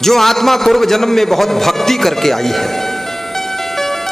जो आत्मा पूर्व जन्म में बहुत भक्ति करके आई है,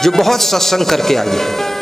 जो बहुत सत्संग करके आई है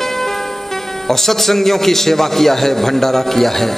और सत्संगियों की सेवा किया है, भंडारा किया है,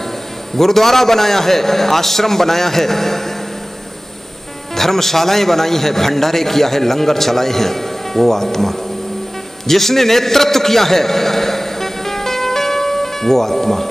गुरुद्वारा बनाया है, आश्रम बनाया है, धर्मशालाएँ बनाई हैं, भंडारे किया है, लंगर चलाए हैं, वो आत्मा। जिसने नेतृत्व किया है, वो आत्मा।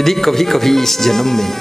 यदि कभी कभी इस जन्म में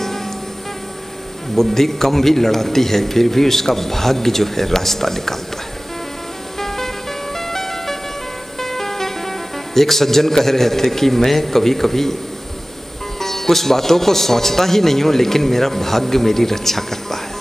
बुद्धि कम भी लड़ाती है, फिर भी उसका भाग्य जो है, रास्ता निकालता एक सज्जन कह रहे थे कि मैं कभी कभी कुछ बातों को सोचता ही नहीं हूँ, लेकिन मेरा भाग्य मेरी रक्षा करता है।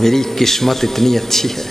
मेरी किस्मत इतनी अच्छी है।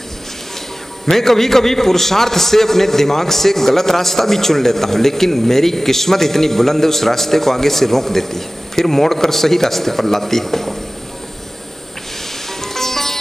मैं कभी कभी पुरुषार्थ से अपने दिमाग से गलत रास्ता भी चुन लेता हूँ, लेकिन मेरी किस्मत इतनी बुलंद है, उस रास्ते को आगे से रोक देती है, फिर मोड़कर सही रास्ते पर लाती है।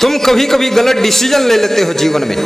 तुम कभी कभी गलत डिसीज़न ले लेते हो जीवन में।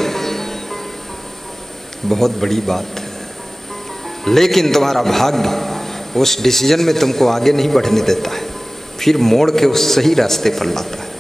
बहुत बड़ी बात। लेकिन तुम्हारा भाग्य उस डिसीज़न में तुमको आगे नहीं बढ़ने देता है। फिर मोड़ के उस सही रास्ते पर लाता है।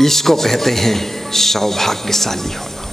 इसको कहते हैं सौभाग्यशाली होना।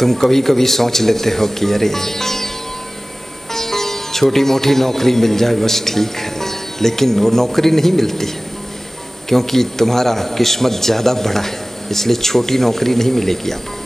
तुम कभी कभी सोच लेते हो कि अरे छोटी मोटी नौकरी मिल जाए, बस ठीक है। लेकिन वो नौकरी नहीं मिलती है, क्योंकि तुम्हारा किस्मत ज़्यादा बड़ा है, इसलिए छोटी नौकरी नहीं मिलेगी आपको।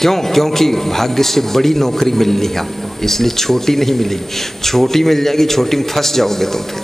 क्यों? क्योंकि भाग्य से बड़ी नौकरी मिलनी है आपको, इसलिए छोटी नहीं मिलेगी। छोटी मिल जाएगी, छोटी में फंस जाओगे तुम फिर।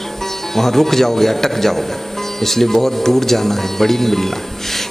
वहाँ रुक जाओगे, अटक जाओगे। इसलिए बहुत दूर जाना है, बड़ी मिलना है।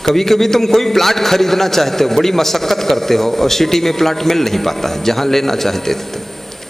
कभी कभी तुम कोई प्लाट खरीदना चाहते हो, बड़ी मशक्क़त करते हो और सिटी में प्लाट मिल नहीं पाता है, जहाँ लेना चाहते थे तुम।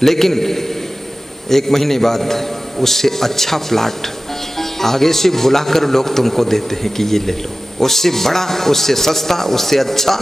लेकिन एक महीने बाद उससे अच्छा प्लाट आगे से बुलाकर लोग तुमको देते हैं कि ये ले लो। उससे बड़ा, उससे सस्ता, उससे अच्छा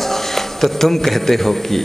तो तुम कहते हो कि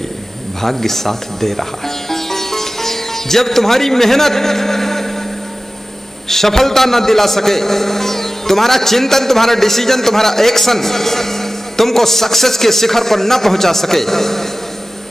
भाग्य साथ दे रहा है। जब तुम्हारी मेहनत सफलता न दिला सके, तुम्हारा चिंतन, तुम्हारा डिसीज़न तुम्हारा एक्शन तुमको सक्सेस के शिखर पर न पहुँचा सके,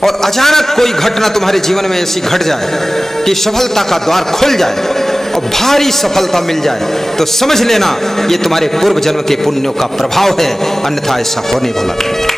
और अचानक कोई घटना तुम्हारे जीवन में ऐसी घट जाए कि सफलता का द्वार खुल जाए भारी सफलता मिल जाए तो समझ लेना ये तुम्हारे पूर्व जन्म के पुण्यों का प्रभाव है, अन्यथा ऐसा होने वाला नहीं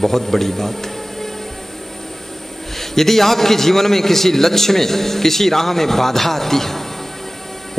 बहुत बड़ी बात। है यदि आपके जीवन में किसी लक्ष्य में, किसी राह में बाधा आती है,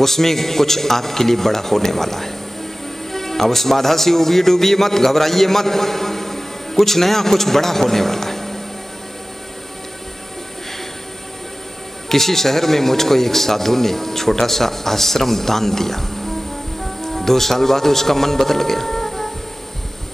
उसमें कुछ आपके लिए बड़ा होने वाला है। अब उस बाधा से उबिए डूबिए मत, घबराइए मत, कुछ नया, कुछ बड़ा होने वाला है। किसी शहर में मुझको एक साधु ने छोटा सा आश्रम दान दिया। दो साल बाद उसका मन बदल गया।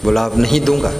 बोला, अब नहीं दूँगा।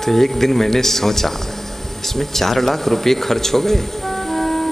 तो एक दिन मैंने सोचा इसमें चार लाख रुपए खर्च हो गए।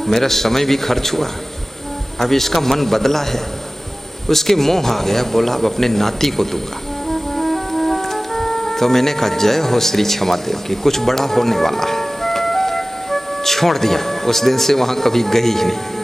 मेरा समय भी खर्च हुआ। अब इसका मन बदला है। उसके मोह आ गया, बोला, अब अपने नाती को दूँगा। तो मैंने कहा, जय हो श्री क्षमा देव की, कुछ बड़ा होने वाला है। छोड़ दिया, उस दिन से वहाँ कभी गई ही नहीं।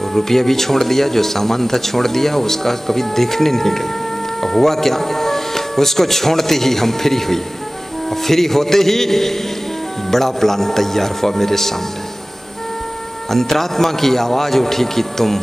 और रुपया भी छोड़ दिया, जो सामान था छोड़ दिया, उसका कभी देखने नहीं गए हुआ क्या? उसको छोड़ते ही हम फ्री हुई। और फ्री होते ही बड़ा प्लान तैयार हुआ मेरे सामने। अंतरात्मा की आवाज़ उठी कि तुम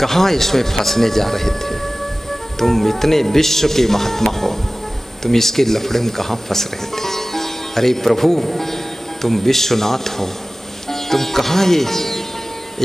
कहाँ इसमें फंसने जा रहे थे? तुम इतने विश्व के महात्मा हो, तुम इसके लफड़े में कहाँ फंस रहे थे? अरे प्रभु, तुम विश्वनाथ हो, तुम कहाँ ये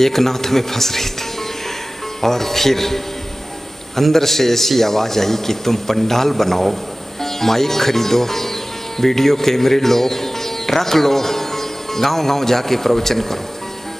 एक नाथ में फंस रहे थे? और फिर अंदर से ऐसी आवाज़ आई कि तुम पंडाल बनाओ, माइक खरीदो वीडियो कैमरे लो, ट्रक लो गाँव गाँव जाके प्रवचन करो।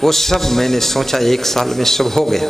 वो सब मैंने सोचा एक साल में सब हो गया।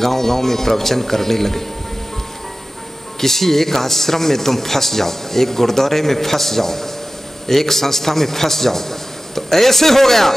गाँव गाँव में प्रवचन करने लगे। किसी एक आश्रम में तुम फंस जाओ, एक गुरुद्वारे में फंस जाओ, एक संस्था में फंस जाओ तो ऐसे हो गया।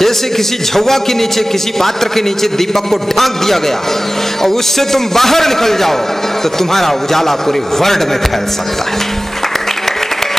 जैसे किसी झुआ के नीचे, किसी पात्र के नीचे दीपक को ढांक दिया गया, और उससे तुम बाहर निकल जाओ तो तुम्हारा उजाला पूरे वर्ल्ड में फैल सकता है।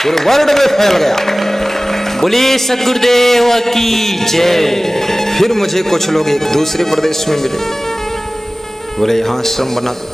पूरे वर्ल्ड में फैल गया। बोलिए सदगुरुदेव की जय। फिर मुझे कुछ लोग एक दूसरे प्रदेश में मिले। बोले यहाँ आश्रम बना दो।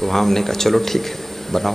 तो वहाँ हमने कहा चलो ठीक है बनाओ।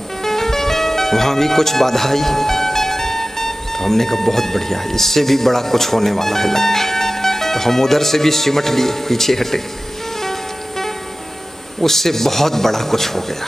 वहाँ भी कुछ बाधा आई। तो हमने कहा बहुत बढ़िया है इससे भी बड़ा कुछ होने वाला है। लगता तो हम उधर से भी सिमट लिए पीछे हटे। उससे बहुत बड़ा कुछ हो गया।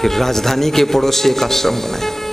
फिर राजधानी के पड़ोसी एक आश्रम बनाया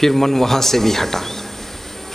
फिर मन वहाँ से भी हटा।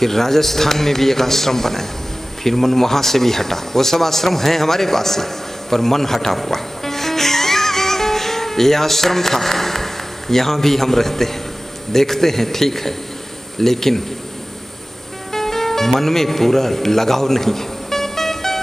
फिर राजस्थान में भी एक आश्रम बनाया। फिर मन वहाँ से भी हटा। वो सब आश्रम है हमारे पास ही, पर मन हटा हुआ ये आश्रम था। यहाँ भी हम रहते हैं। देखते हैं, ठीक है। लेकिन मन में पूरा लगाव नहीं है।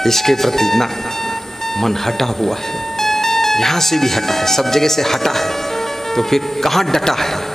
इसके प्रति ना मन हटा हुआ है। यहाँ से भी हटा है। सब जगह से हटा है। तो फिर कहाँ डटा है?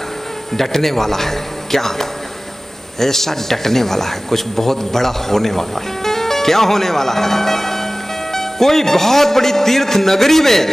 डटने वाला है। क्या? ऐसा डटने वाला है, कुछ बहुत बड़ा होने वाला है। क्या होने वाला है? कोई बहुत बड़ी तीर्थ नगरी में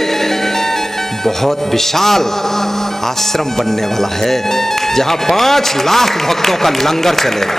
बहुत विशाल आश्रम बनने वाला है, जहाँ पाँच लाख भक्तों का लंगर चलेगा।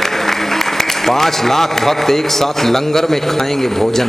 पाँच लाख भक्त एक साथ लंगर में खाएँगे भोजन,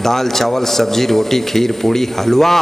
दाल, चावल, सब्ज़ी, रोटी, खीर, पूड़ी, हलवा,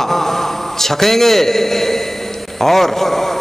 छकेंगे और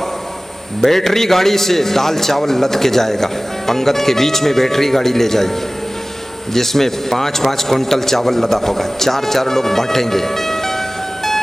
बैटरी गाड़ी से दाल चावल लद के जाएगा। पंगत के बीच में बैटरी गाड़ी ले जाएगी, जिसमें पाँच पाँच कुंटल चावल लदा होगा। चार चार लोग बांटेंगे।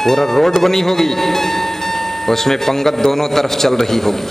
पूरा रोड बनी होगी, उसमें पंगत दोनों तरफ़ चल रही होगी।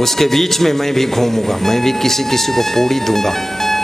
उसके बीच में मैं भी घूमूँगा, मैं भी किसी किसी को पूड़ी दूँगा,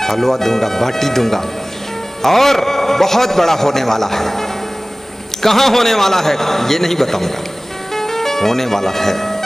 हलवा दूँगा, बाटी दूँगा। और बहुत बड़ा होने वाला है। कहाँ होने वाला है, ये नहीं बताऊँगा। होने वाला है।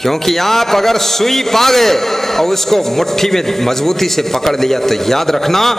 क्योंकि आप अगर सुई पा गए और उसको मुट्ठी में मजबूती से पकड़ लिया तो याद रखना,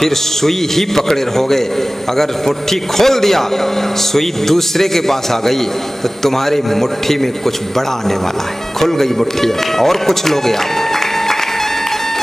फिर सुई ही पकड़े रहोगे। अगर मुट्ठी खोल दिया, सुई दूसरे के पास आ गई तो तुम्हारे मुट्ठी में कुछ बड़ा आने वाला है। खुल गई मुट्ठी। और कुछ लोगे आप।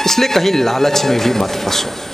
इसलिए कहीं लालच में भी मत फंसो।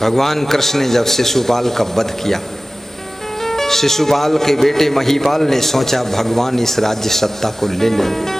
भगवान कृष्ण ने जब शिशुपाल का वध किया, शिशुपाल के बेटे महीपाल ने सोचा, भगवान इस राज्य सत्ता को ले लेंगे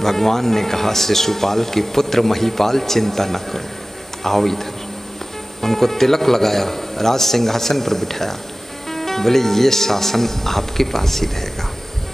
भगवान ने कहा, शिशुपाल के पुत्र महीपाल चिंता न करो, आओ इधर। उनको तिलक लगाया, राज सिंहासन पर बिठाया। बोले, ये शासन आपके पास ही रहेगा,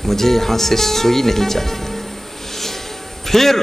मुझे यहाँ से सुई नहीं चाहिए। फिर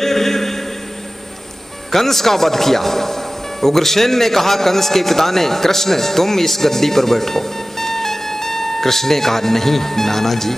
कंस का वध किया। उग्रसेन ने कहा, कंस के पिता ने कृष्ण, तुम इस गद्दी पर बैठो। कृष्ण ने कहा, नहीं नाना जी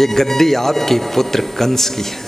ये गद्दी आपके पुत्र कंस की है।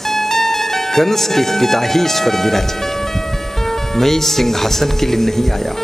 कंस के पिता ही इस पर विराजे। मैं इस सिंहासन के लिए नहीं आया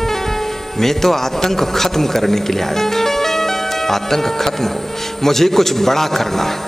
मैं तो आतंक खत्म करने के लिए आया था। आतंक खत्म हो। मुझे कुछ बड़ा करना है।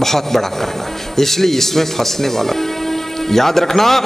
बहुत बड़ा करना इसलिए इसमें फंसने वाला याद रखना,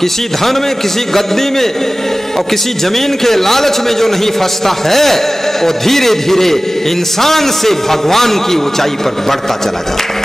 किसी धन में, किसी गद्दी में और किसी ज़मीन के लालच में जो नहीं फंसता है, वो धीरे धीरे इंसान से भगवान की ऊंचाई पर बढ़ता चला जाता है।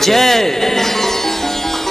जय।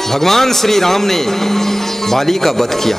भगवान श्री राम ने बाली का वध किया।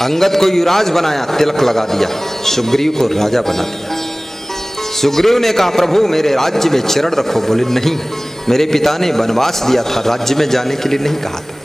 अंगद को युवराज बनाया, तिलक लगा दिया, सुग्रीव को राजा बना दिया। सुग्रीव ने कहा, प्रभु, मेरे राज्य में चरण रखो, बोले, नहीं मेरे पिता ने वनवास दिया था, राज्य में जाने के लिए नहीं कहा था।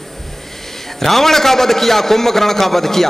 रावण का वध किया, कुंभकर्ण का वध किया,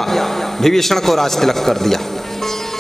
विभीषण को राज तिलक कर दिया।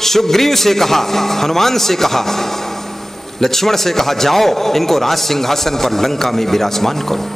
सुग्रीव से कहा, हनुमान से कहा, लक्ष्मण से कहा, जाओ, इनको राज सिंहासन पर लंका में विराजमान करो।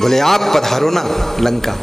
बोले, आप पधारो ना लंका।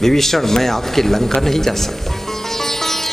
विभीषण, मैं आपके लंका नहीं जा सकता।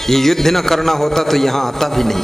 ये युद्ध न करना होता तो यहाँ आता भी नहीं।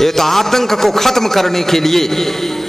ये तो आतंक को खत्म करने के लिए,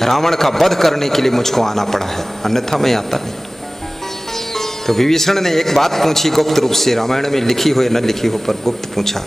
रावण का वध करने के लिए मुझको आना पड़ा है। अन्यथा मैं आता नहीं। तो विभीषण ने एक बात पूछी गुप्त रूप से। रामायण में लिखी हो या न लिखी हो, पर गुप्त पूछा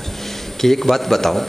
कि एक बात बताओ,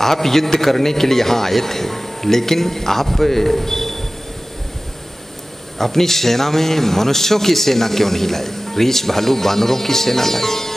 आप युद्ध करने के लिए यहाँ आए थे, लेकिन आप, अपनी सेना में मनुष्यों की सेना क्यों नहीं लाए रीछ भालू, बानरों की सेना लाए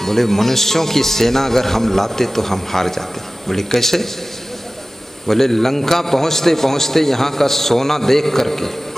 बोले, मनुष्यों की सेना अगर हम लाते तो हम हार जाते। बोले, कैसे? बोले, लंका पहुँचते पहुँचते यहाँ का सोना देख करके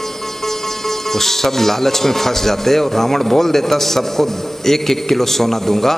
वो सब लालच में फंस जाते और रावण बोल देता, सबको एक एक किलो सोना दूँगा।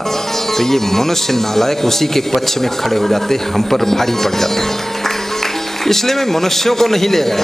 तो ये मनुष्य नालायक उसी के पक्ष में खड़े हो जाते, हम पर भारी पड़ जाते। इसलिए मैं मनुष्यों को नहीं ले गया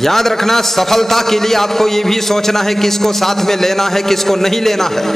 याद रखना, सफलता के लिए आपको ये भी सोचना है किसको साथ में लेना है किसको नहीं लेना है।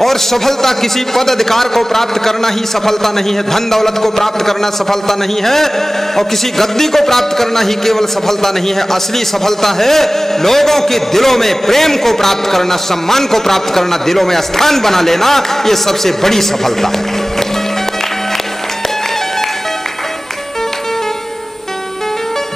और सफलता किसी पद अधिकार को प्राप्त करना ही सफलता नहीं है। धन दौलत को प्राप्त करना सफलता नहीं है और किसी गद्दी को प्राप्त करना ही केवल सफलता नहीं है। असली सफलता है लोगों के दिलों में प्रेम को प्राप्त करना, सम्मान को प्राप्त करना, दिलों में स्थान बना लेना यह सबसे बड़ी सफलता है।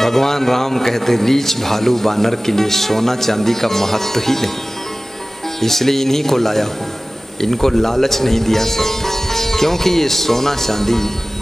भगवान राम कहते, लीच भालू बानर के लिए सोना चांदी का महत्व ही नहीं, इसलिए इन्हीं को लाया हूँ। इनको लालच नहीं दिया सकता क्योंकि ये सोना चांदी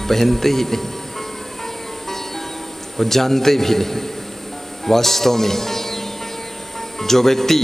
पहनते ही नहीं और जानते भी नहीं। वास्तव में जो व्यक्ति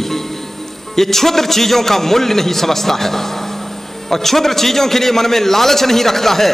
ये क्षुद्र चीज़ों का मूल्य नहीं समझता है और क्षुद्र चीज़ों के लिए मन में लालच नहीं रखता है।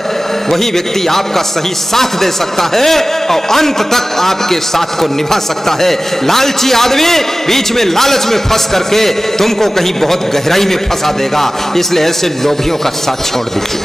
वही व्यक्ति आपका सही साथ दे सकता है और अंत तक आपके साथ को निभा सकता है। लालची आदमी बीच में लालच में फंस करके तुमको कहीं बहुत गहराई में फंसा देगा। इसलिए ऐसे लोभियों का साथ छोड़ दीजिए।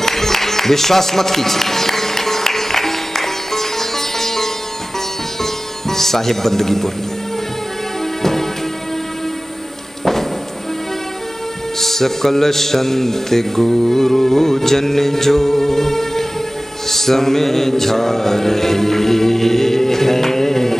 विश्वास मत कीजिए। साहिब बंदगी बोलिए। सकल संत गुरु जन जो समझा रहे हैं।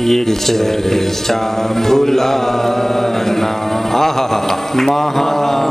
ये चर्चा भुलाना महामूर्ता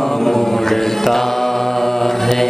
है।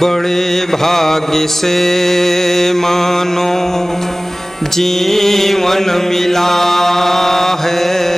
बड़े भाग्य से मानो जीवन मिला है।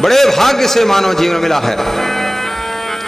बड़े भाग्य से मानव जीवन मिला है।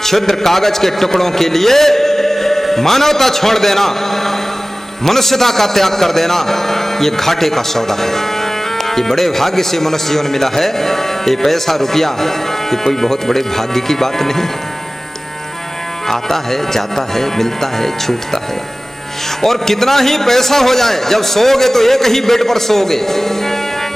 क्षुद्र कागज़ के टुकड़ों के लिए मानवता छोड़ देना, मनुष्यता का त्याग कर देना, ये घाटे का सौदा है। ये बड़े भाग्य से मनुष्य जीवन मिला है। ये पैसा, रुपया, ये कोई बहुत बड़े भाग्य की बात नहीं आता है, जाता है, मिलता है, छूटता है। और कितना ही पैसा हो जाए, जब सोओगे तो एक ही बेड पर सोओगे।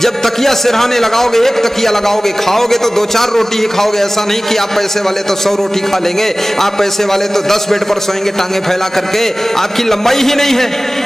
जब तकिया सिरहाने लगाओगे, एक तकिया लगाओगे, खाओगे तो दो चार रोटी ही खाओगे। ऐसा नहीं कि आप पैसे वाले तो सौ रोटी खा लेंगे, आप पैसे वाले तो दस बेड पर सोएँगे, टांगे फैला करके, आपकी लंबाई ही नहीं है।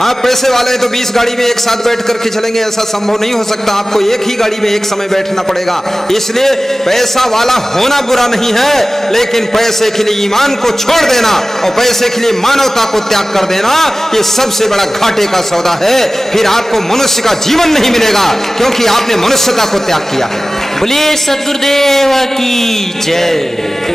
आप पैसे वाले हैं तो 20 गाड़ी में एक साथ बैठ करके चलेंगे ऐसा संभव नहीं हो सकता। आपको एक ही गाड़ी में एक समय बैठना पड़ेगा। इसलिए पैसा वाला होना बुरा नहीं है लेकिन पैसे के लिए ईमान को छोड़ देना और पैसे के लिए मानवता को त्याग कर देना ये सबसे बड़ा घाटे का सौदा है। फिर आपको मनुष्य का जीवन नहीं मिलेगा क्योंकि आपने मनुष्यता को त्याग किया है। बोलिए सदगुरुदेव की जय।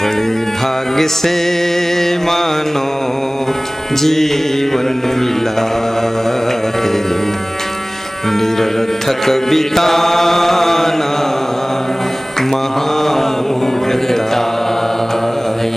बड़े भाग्य से मानो जीवन मिला है निरर्थक बिताना महामूढ़ता है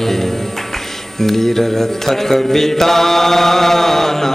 निरर्थक बिताना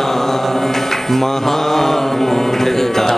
महामूढ़ता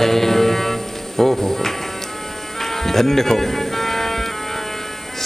है ओहो, धन्य हो।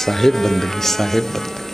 साहेब बंदगी साहेब बंदगी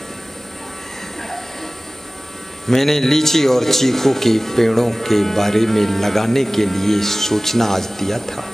मैंने लीची और चीकू के पेड़ों के बारे में लगाने के लिए सूचना आज दिया था।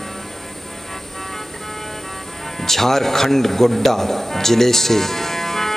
झारखंड गोड्डा ज़िले से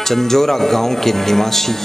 चंजोरा गाँव के निवासी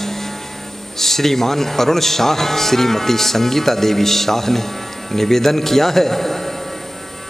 श्रीमान अरुण शाह, श्रीमती संगीता देवी शाह ने निवेदन किया है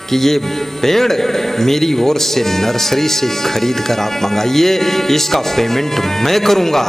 कि ये पेड़ मेरी ओर से नर्सरी से खरीद कर आप मंगाइए, इसका पेमेंट मैं करूँगा।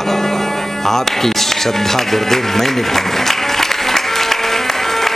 आपकी श्रद्धा गुरुदेव मैं निभाऊँगा।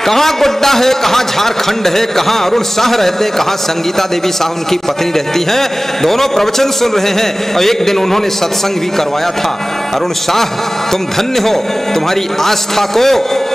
कहाँ गोड्डा है, कहाँ झारखंड है, कहाँ अरुण शाह रहते हैं, कहाँ संगीता देवी शाह उनकी पत्नी रहती हैं, दोनों प्रवचन सुन रहे हैं और एक दिन उन्होंने सत्संग भी करवाया था। अरुण शाह, तुम धन्य हो, तुम्हारी आस्था को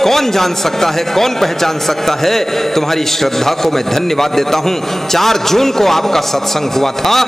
कौन जान सकता है, कौन पहचान सकता है? तुम्हारी श्रद्धा को मैं धन्यवाद देता हूँ। चार जून को आपका सत्संग हुआ था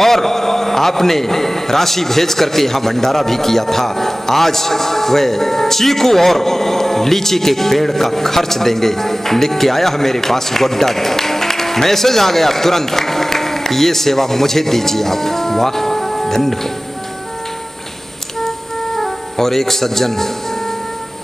और आपने राशि भेज करके यहाँ भंडारा भी किया था। आज वह चीकू और लीची के पेड़ का खर्च देंगे। लिख के आया है मेरे पास गोड्डा। मैसेज आ गया तुरंत। ये सेवा मुझे दीजिए आप। वाह, धन्य हो। और एक सज्जन,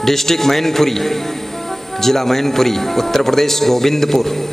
डिस्ट्रिक्ट मैनपुरी जिला मैनपुरी उत्तर प्रदेश, गोविंदपुर।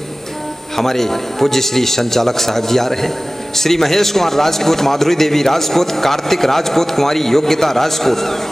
हमारे पूज्य श्री संचालक साहब जी आ रहे हैं। श्री महेश कुमार राजपूत, माधुरी देवी राजपूत, कार्तिक राजपूत, कुमारी योग्यता राजपूत।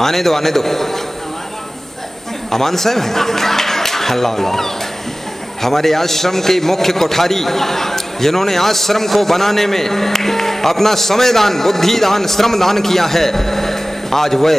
आने दो आने दो। अमान साहब हैं? अल्लाह हमारे आश्रम के मुख्य कोठारी, जिन्होंने आश्रम को बनाने में अपना समय दान बुद्धि दान श्रम दान किया है, आज वह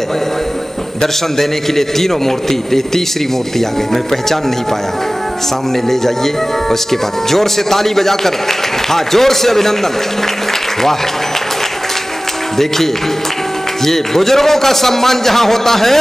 दर्शन देने के लिए तीनों मूर्ति तीसरी मूर्ति आ गई। मैं पहचान नहीं पाया। सामने ले जाइए, उसके बाद ज़ोर से ताली बजाकर हाँ ज़ोर से अभिनंदन। वाह। देखिए, ये बुज़ुर्गों का सम्मान जहाँ होता है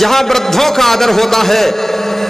जहाँ वृद्धों का आदर होता है,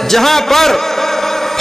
जहाँ पर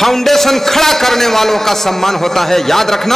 फाउंडेशन खड़ा करने वालों का सम्मान होता है, याद रखना,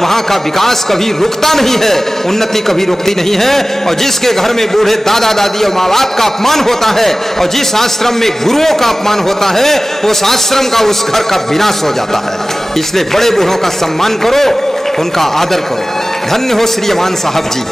वहाँ का विकास कभी रुकता नहीं है, उन्नति कभी रुकती नहीं है, और जिसके घर में बूढ़े दादा दादी और माँ बाप का अपमान होता है, और जिस आश्रम में गुरुओं का अपमान होता है, उस आश्रम का, उस घर का विनाश हो जाता है। इसलिए बड़े बूढ़ों का सम्मान करो, उनका आदर करो। धन्य हो श्री अमान साहब जी।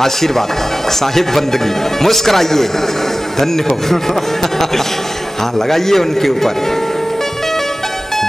आशीर्वाद। साहिब बंदगी। मुस्कराइए। धन्य हो। हाँ लगाइए उनके ऊपर।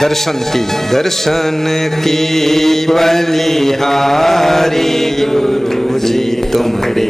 दर्शन की दर्शन की बलिहारी गुरु जी तुम्हारे।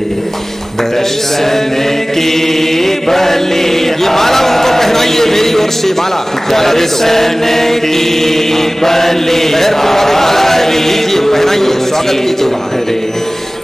दर्शन की बलि ये माला उनको पहनाइए मेरी ओर से माला। दर्शन की लीजिए पहनाइए स्वागत कीजिए। वहाँ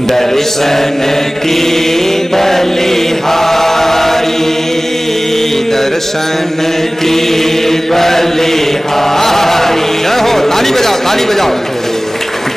दर्शन की बलिहारी। दर्शन की बलिहारी। हो ताली बजाओ ताली बजाओ।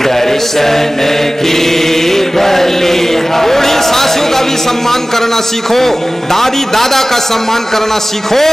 दर्शन की करना सीखो दादी दादा का सम्मान करना सीखो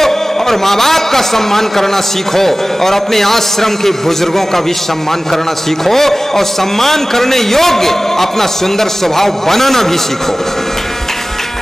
और माँ बाप का सम्मान करना सीखो और अपने आश्रम के बुज़ुर्गों का भी सम्मान करना सीखो और सम्मान करने योग्य अपना सुंदर स्वभाव बनाना भी सीखो।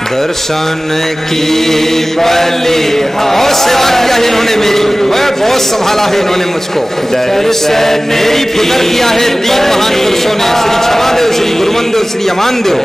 दर्शन की बहुत सेवा किया है इन्होंने मेरी। वह बहुत संभाला है इन्होंने मुझको। दर्शन मेरी फ़िक्र किया है तीन महान पुरुषों ने श्री क्षमादेव श्री गुरुमनदेव श्री अमानदेव।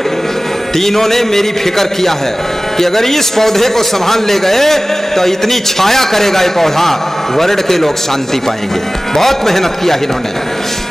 तीनों ने मेरी फ़िक्र किया है कि अगर इस पौधे को संभाल ले गए तो इतनी छाया करेगा ये पौधा। वर्ड के लोग शांति पाएँगे। बहुत मेहनत किया इन्होंने।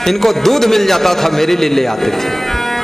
इनको दूध मिल जाता था, मेरे लिए ले आते थे।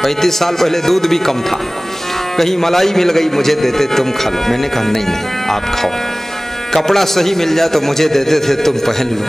पैंतीस साल पहले दूध भी कम था। कहीं मलाई मिल गई, मुझे देते, तुम खा लो। मैंने कहा, नहीं नहीं, आप खाओ। कपड़ा सही मिल जाए तो मुझे देते थे, तुम पहन लो।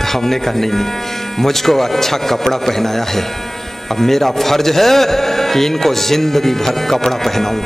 तो हमने कहा, नहीं नहीं, मुझको अच्छा कपड़ा पहनाया है। अब मेरा फ़र्ज़ है कि इनको ज़िंदगी भर कपड़ा पहनाऊं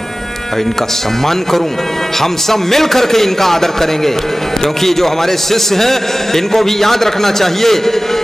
और इनका सम्मान करूँ, हम सब मिल करके इनका आदर करेंगे। क्योंकि जो हमारे शिष्य हैं, इनको भी याद रखना चाहिए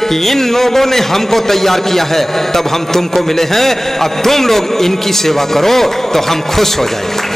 कि इन लोगों ने हमको तैयार किया है, तब हम तुमको मिले हैं, अब तुम लोग इनकी सेवा करो तो हम खुश हो जाएँगे।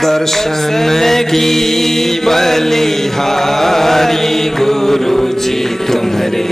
दर्शन की बलिहारी गुरु जी तुम्हारे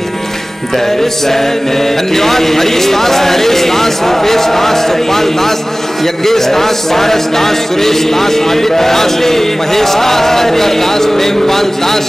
धन्यवाद। हरीश दास नरेश दास रूपेश दास सुखपाल दास, यज्ञेश दास, पारस दास, सुरेश दास, आदित्य दास, महेश दास मधुकर दास, प्रेमपाल दास,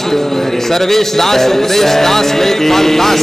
सर्वेश दास, उपदेश दास लेखपाल दास।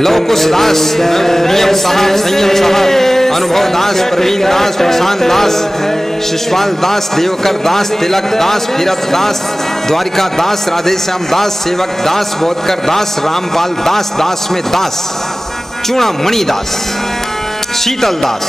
लवकुश दास नियम साहब संयम साहब अनुभव दास प्रवीण दास प्रशांत दास शिशपाल दास देवकर दास तिलक दास फिरत दास द्वारिका दास राधेश्याम दास सेवक दास बोधकर दास रामपाल दास दास में दास चूणा मणि दास शीतल दास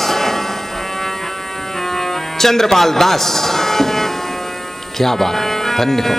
चंद्रपाल दास। क्या बात धन्य हो।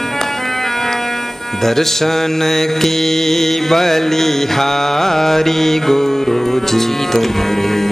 दर्शन की बलिहारी गुरु जी तुम्हारे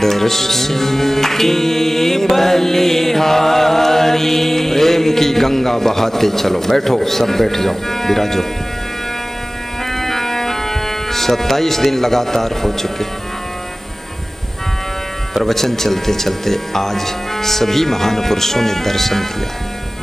दर्शन की बलिहारी। प्रेम की गंगा बहाते चलो। बैठो, सब बैठ जाओ विराजो सत्ताईस दिन लगातार हो चुके। प्रवचन चलते चलते आज सभी महान पुरुषों ने दर्शन किया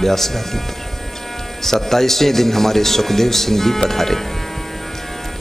व्यास गादी पर। सत्ताईसवें दिन हमारे सुखदेव सिंह भी पधारे।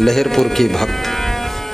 लहरपुर के भक्त,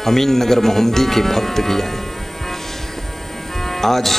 अमीन नगर मोहम्मदी के भक्त भी आए। आज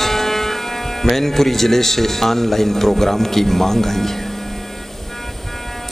मैनपुरी ज़िले से ऑनलाइन प्रोग्राम की मांग आई है।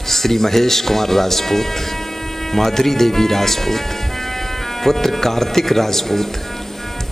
श्री महेश कुमार राजपूत, माधुरी देवी राजपूत, पुत्र कार्तिक राजपूत,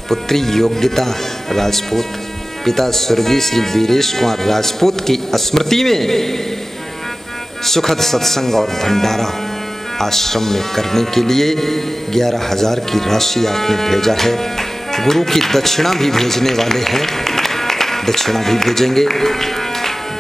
पुत्री योग्यता राजपूत, पिता स्वर्गीय श्री वीरेश कुमार राजपूत की स्मृति में सुखद सत्संग और भंडारा आश्रम में करने के लिए ग्यारह हज़ार की राशि आपने भेजा है। गुरु की दक्षिणा भी भेजने वाले हैं। दक्षिणा भी भेजेंगे।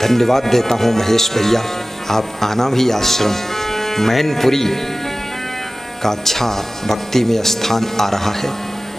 धन्यवाद देता हूँ महेश भैया। आप आना भी आश्रम। मैनपुरी का अच्छा भक्ति में स्थान आ रहा है।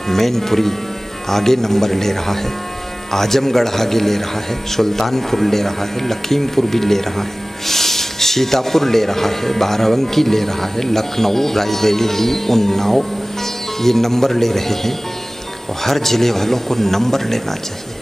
मैनपुरी आगे नंबर ले रहा है। आजमगढ़ आगे ले रहा है। सुल्तानपुर ले रहा है। लखीमपुर भी ले रहा है। सीतापुर ले रहा है। बाराबंकी ले रहा है। लखनऊ, रायबरेली, उन्नाव, ये नंबर ले रहे हैं। हर ज़िले वालों को नंबर लेना चाहिए।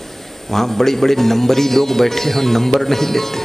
वहाँ बड़े बड़े नंबरी लोग बैठे हैं नंबर नहीं लेते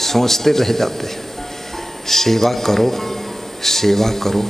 सोचते रह जाते हैं। सेवा करो सेवा करो।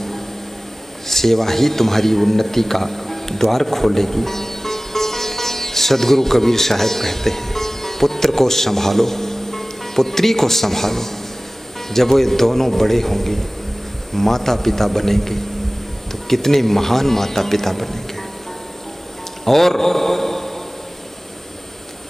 सेवा ही तुम्हारी उन्नति का द्वार खोलेगी। सदगुरु कबीर साहब कहते हैं, पुत्र को संभालो, पुत्री को संभालो। जब वो दोनों बड़े होंगे माता पिता बनेंगे तो कितने महान माता पिता बनेंगे। और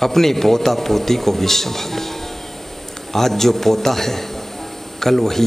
अपने पोता पोती को भी संभालो। आज जो पोता है, कल वही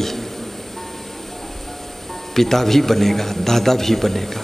पिता भी बनेगा, दादा भी बनेगा।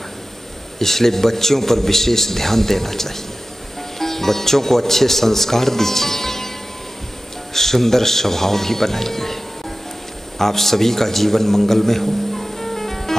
इसलिए बच्चों पर विशेष ध्यान देना चाहिए। बच्चों को अच्छे संस्कार दीजिए। सुंदर स्वभाव भी बनाइए। आप सभी का जीवन मंगलमय हो।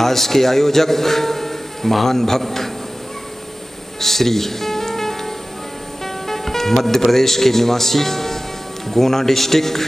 आज के आयोजक, महान भक्त श्री मध्य प्रदेश के निवासी गुना डिस्ट्रिक्ट,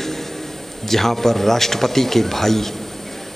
जहाँ पर राष्ट्रपति के भाई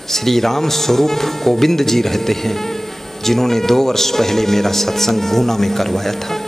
श्री राम स्वरूप गोविंद जी रहते हैं, जिन्होंने दो वर्ष पहले मेरा सत्संग गुना में करवाया था।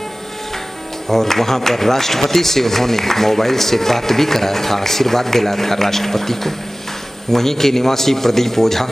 और वहाँ पर राष्ट्रपति से उन्होंने मोबाइल से बात भी कराया था, आशीर्वाद दिलाया था राष्ट्रपति को। वहीं के निवासी प्रदीप ओझा,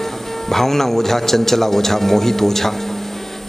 भावना ओझा, चंचला ओझा, मोहित ओझा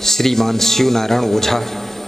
श्रीमान शिव नारायण ओझा,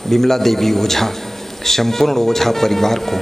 बिमला देवी ओझा, संपूर्ण ओझा परिवार को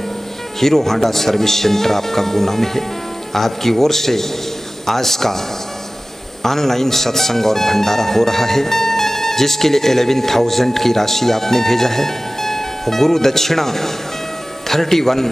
हीरो हांडा सर्विस सेंटर आपका गुना में है। आपकी ओर से आज का ऑनलाइन सत्संग और भंडारा हो रहा है, जिसके लिए एलेवन थाउज़ेंड की राशि आपने भेजा है। गुरु दक्षिणा थर्टी वन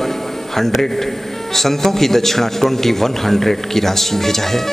हंड्रेड संतों की दक्षिणा ट्वेंटी वन हंड्रेड की राशि भेजा है।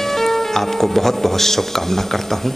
आपको बहुत बहुत शुभकामना करता हूँ,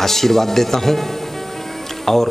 आशीर्वाद देता हूँ। और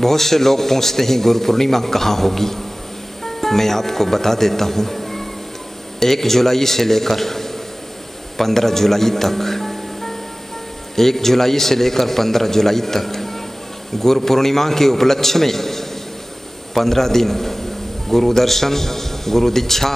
बहुत से लोग पूछते हैं, गुरु पूर्णिमा कहाँ होगी? मैं आपको बता देता हूँ। एक जुलाई से लेकर पंद्रह जुलाई तक, एक जुलाई से लेकर पंद्रह जुलाई तक गुरु पूर्णिमा के उपलक्ष्य में पंद्रह दिन गुरु दर्शन, गुरु दीक्षा,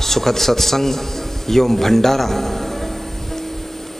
सुखद सत्संग एवं भंडारा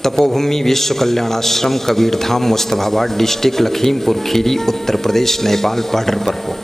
तपोभूमि विश्व कल्याण आश्रम कबीरधाम मुस्तफाबाद डिस्ट्रिक्ट लखीमपुर खीरी, उत्तर प्रदेश, नेपाल, बॉर्डर पर हो।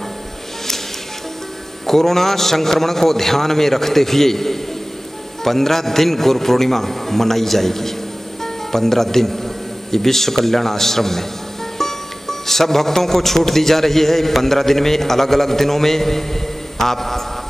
कोरोना संक्रमण को ध्यान में रखते हुए पंद्रह दिन गुरु पूर्णिमा मनाई जाएगी। पंद्रह दिन ये विश्व कल्याण आश्रम में। सब भक्तों को छूट दी जा रही है। पंद्रह दिन में अलग अलग दिनों में आप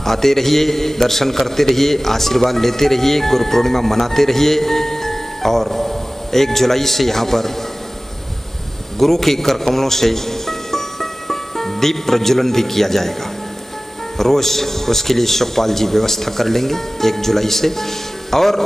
आते रहिए, दर्शन करते रहिए, आशीर्वाद लेते रहिए गुरु पूर्णिमा मनाते रहिए। और एक जुलाई से यहाँ पर गुरु के कर कमलों से दीप प्रज्वलन भी किया जाएगा। रोज़ उसके लिए सुखपाल जी व्यवस्था कर लेंगे एक जुलाई से। और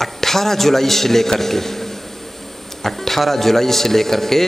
18 जुलाई से लेकर के 18 जुलाई से लेकर के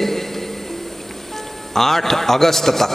8 अगस्त तक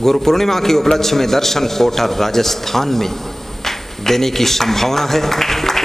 गुरु पूर्णिमा के उपलक्ष्य में दर्शन कोटा राजस्थान में देने की संभावना है।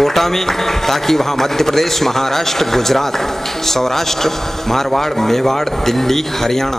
कोटा में, ताकि वहाँ मध्य प्रदेश, महाराष्ट्र, गुजरात, सौराष्ट्र, मारवाड़, मेवाड़, दिल्ली, हरियाणा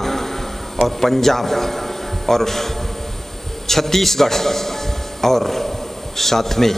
और पंजाब और छत्तीसगढ़ और साथ में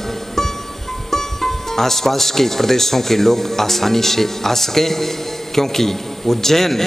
आसपास के प्रदेशों के लोग आसानी से आ सकें, क्योंकि उज्जैन,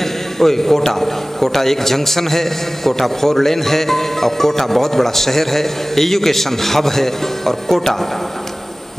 ओए, कोटा कोटा एक जंक्शन है, कोटा फोर लेन है और कोटा बहुत बड़ा शहर है, एजुकेशन हब है और कोटा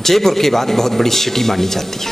जयपुर के बाद बहुत बड़ी सिटी मानी जाती है।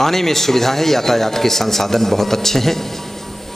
आने में सुविधा है, यातायात के संसाधन बहुत अच्छे हैं।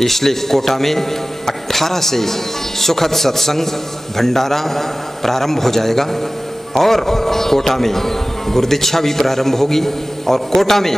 इसलिए कोटा में 18 से सुखद सत्संग भंडारा प्रारंभ हो जाएगा और कोटा में गुरुदीक्षा भी प्रारंभ होगी और कोटा में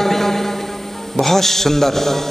बहुत सुंदर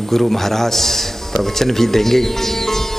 गुरु महाराज प्रवचन भी देंगे।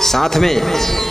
साथ में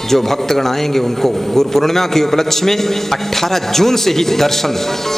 जो भक्तगण आएँगे उनको गुरु पूर्णिमा के उपलक्ष्य में 18 जून से ही दर्शन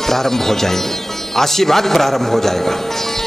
प्रारंभ हो जाएँगे। आशीर्वाद प्रारंभ हो जाएगा।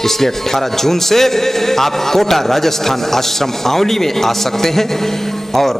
इसलिए 18 जून से आप कोटा राजस्थान आश्रम आंवली में आ सकते हैं और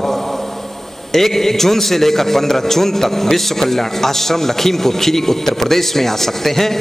एक जून से लेकर 15 जून तक विश्व कल्याण आश्रम लखीमपुर खीरी उत्तर प्रदेश में आ सकते हैं।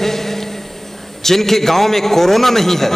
जिनके गाँव में कोरोना नहीं है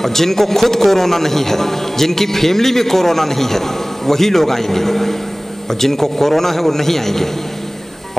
और जिनको खुद कोरोना नहीं है, जिनकी फैमिली में कोरोना नहीं है वही लोग आएँगे। और जिनको कोरोना है, वो नहीं आएँगे।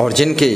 और जिनके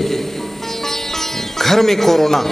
घर में कोरोना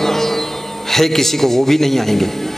है, किसी को वो भी नहीं आएँगे।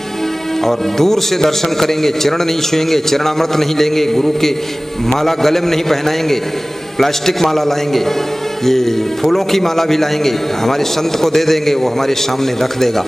और दूर से दर्शन करेंगे, चरण नहीं छुएँगे, चरणामृत नहीं लेंगे, गुरु के माला गले में नहीं पहनाएँगे, प्लास्टिक माला लाएँगे, ये फूलों की माला भी लाएँगे, हमारे संत को दे देंगे, वो हमारे सामने रख देगा।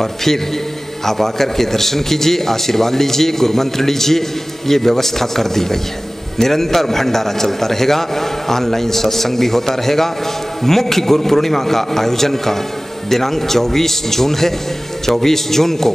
और फिर आप आकर के दर्शन कीजिए, आशीर्वाद लीजिए, गुरुमंत्र लीजिए, ये व्यवस्था कर दी गई है। निरंतर भंडारा चलता रहेगा। ऑनलाइन सत्संग भी होता रहेगा। मुख्य गुरु पूर्णिमा का आयोजन का दिनांक 24 जून है। 24 जून को,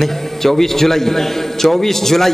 नहीं 24 जुलाई 24 जुलाई,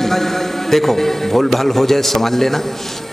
देखो भूल भाल हो जाए, संभाल लेना।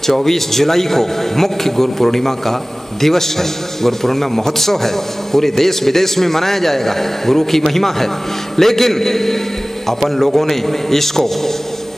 24 जुलाई को मुख्य गुरु पूर्णिमा का दिवस है। गुरु पूर्णिमा महोत्सव है। पूरे देश विदेश में मनाया जाएगा। गुरु की महिमा है। लेकिन अपन लोगों ने इसको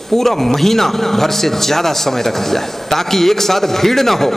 पूरा महीना भर से ज़्यादा समय रख दिया है, ताकि एक साथ भीड़ ना हो।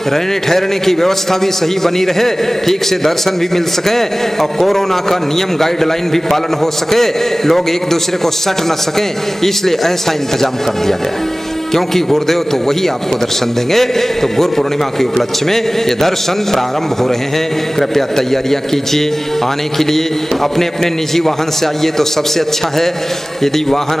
रहने ठहरने की व्यवस्था भी सही बनी रहे, ठीक से दर्शन भी मिल सके, और कोरोना का नियम गाइडलाइन भी पालन हो सके, लोग एक दूसरे को सट न सके, इसलिए ऐसा इंतज़ाम कर दिया गया है। क्योंकि गुरुदेव तो वही आपको दर्शन देंगे। तो गुरु पूर्णिमा के उपलक्ष्य में ये दर्शन प्रारंभ हो रहे हैं। कृपया तैयारियाँ कीजिए आने के लिए। अपने अपने निजी वाहन से आइए तो सबसे अच्छा है। यदि वाहन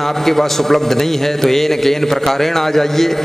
आपके पास उपलब्ध नहीं है तो एन के एन प्रकारेण आ जाइए।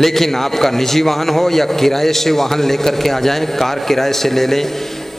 लेकिन आपका निजी वाहन हो या किराए से वाहन लेकर के आ जाएँ, कार किराए से ले लें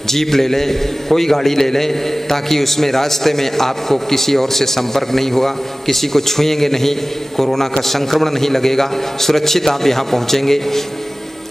जीप ले लें, कोई गाड़ी ले लें, ताकि उसमें रास्ते में आपको किसी और से संपर्क नहीं होगा किसी को छुएँगे नहीं, कोरोना का संक्रमण नहीं लगेगा, सुरक्षित आप यहाँ पहुँचेंगे।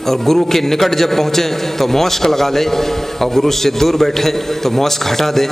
और गुरु के निकट जब पहुँचे तो मॉस्क लगा लें, और गुरु से दूर बैठे तो मॉस्क हटा दें,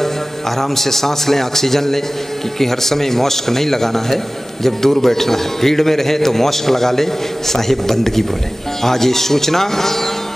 आराम से सांस लें, ऑक्सीजन लें, क्योंकि हर समय मॉस्क नहीं लगाना है, जब दूर बैठना है। भीड़ में रहें तो मॉस्क लगा लें, साहिब बंदगी बोले। आज ये सूचना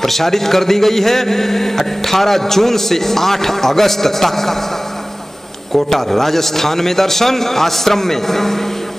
प्रसारित कर दी गई है 18 जून से 8 अगस्त तक। कोटा राजस्थान में दर्शन, आश्रम में।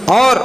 और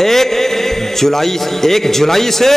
एक जुलाई एक जुलाई से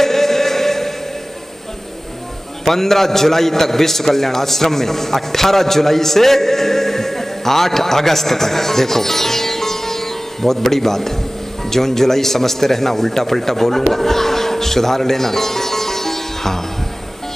15 जुलाई तक विश्व कल्याण आश्रम में 18 जुलाई से 8 अगस्त तक। देखो, बहुत बड़ी बात है। जून जुलाई समझते रहना उल्टा पलटा बोलूँगा। सुधार लेना। हाँ।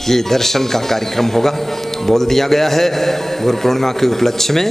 ये दर्शन का कार्यक्रम होगा। बोल दिया गया है, गुरु पूर्णिमा के उपलक्ष्य में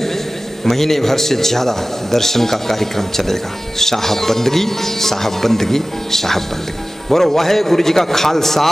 महीने भर से ज़्यादा दर्शन का कार्यक्रम चलेगा। साहब बंदगी साहब बंदगी साहब बंदगी बोलो वाहे गुरु जी का खालसा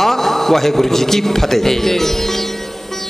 वाहे गुरु जी की फतेह।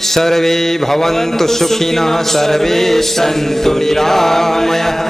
सर्वे भवन्तु सुखिनः, सर्वे सन्तु निरामयः।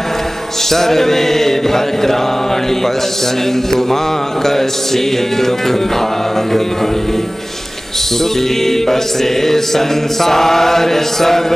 सर्वे भद्राणि पश्यन्तु मा कश्चित् दुःखभाग् भवेत् सुखी बसे संसार सब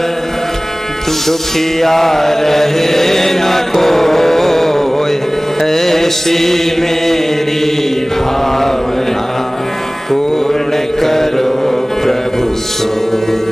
दुखिया रहे न को ऐसी मेरी भावना पूर्ण करो प्रभु सो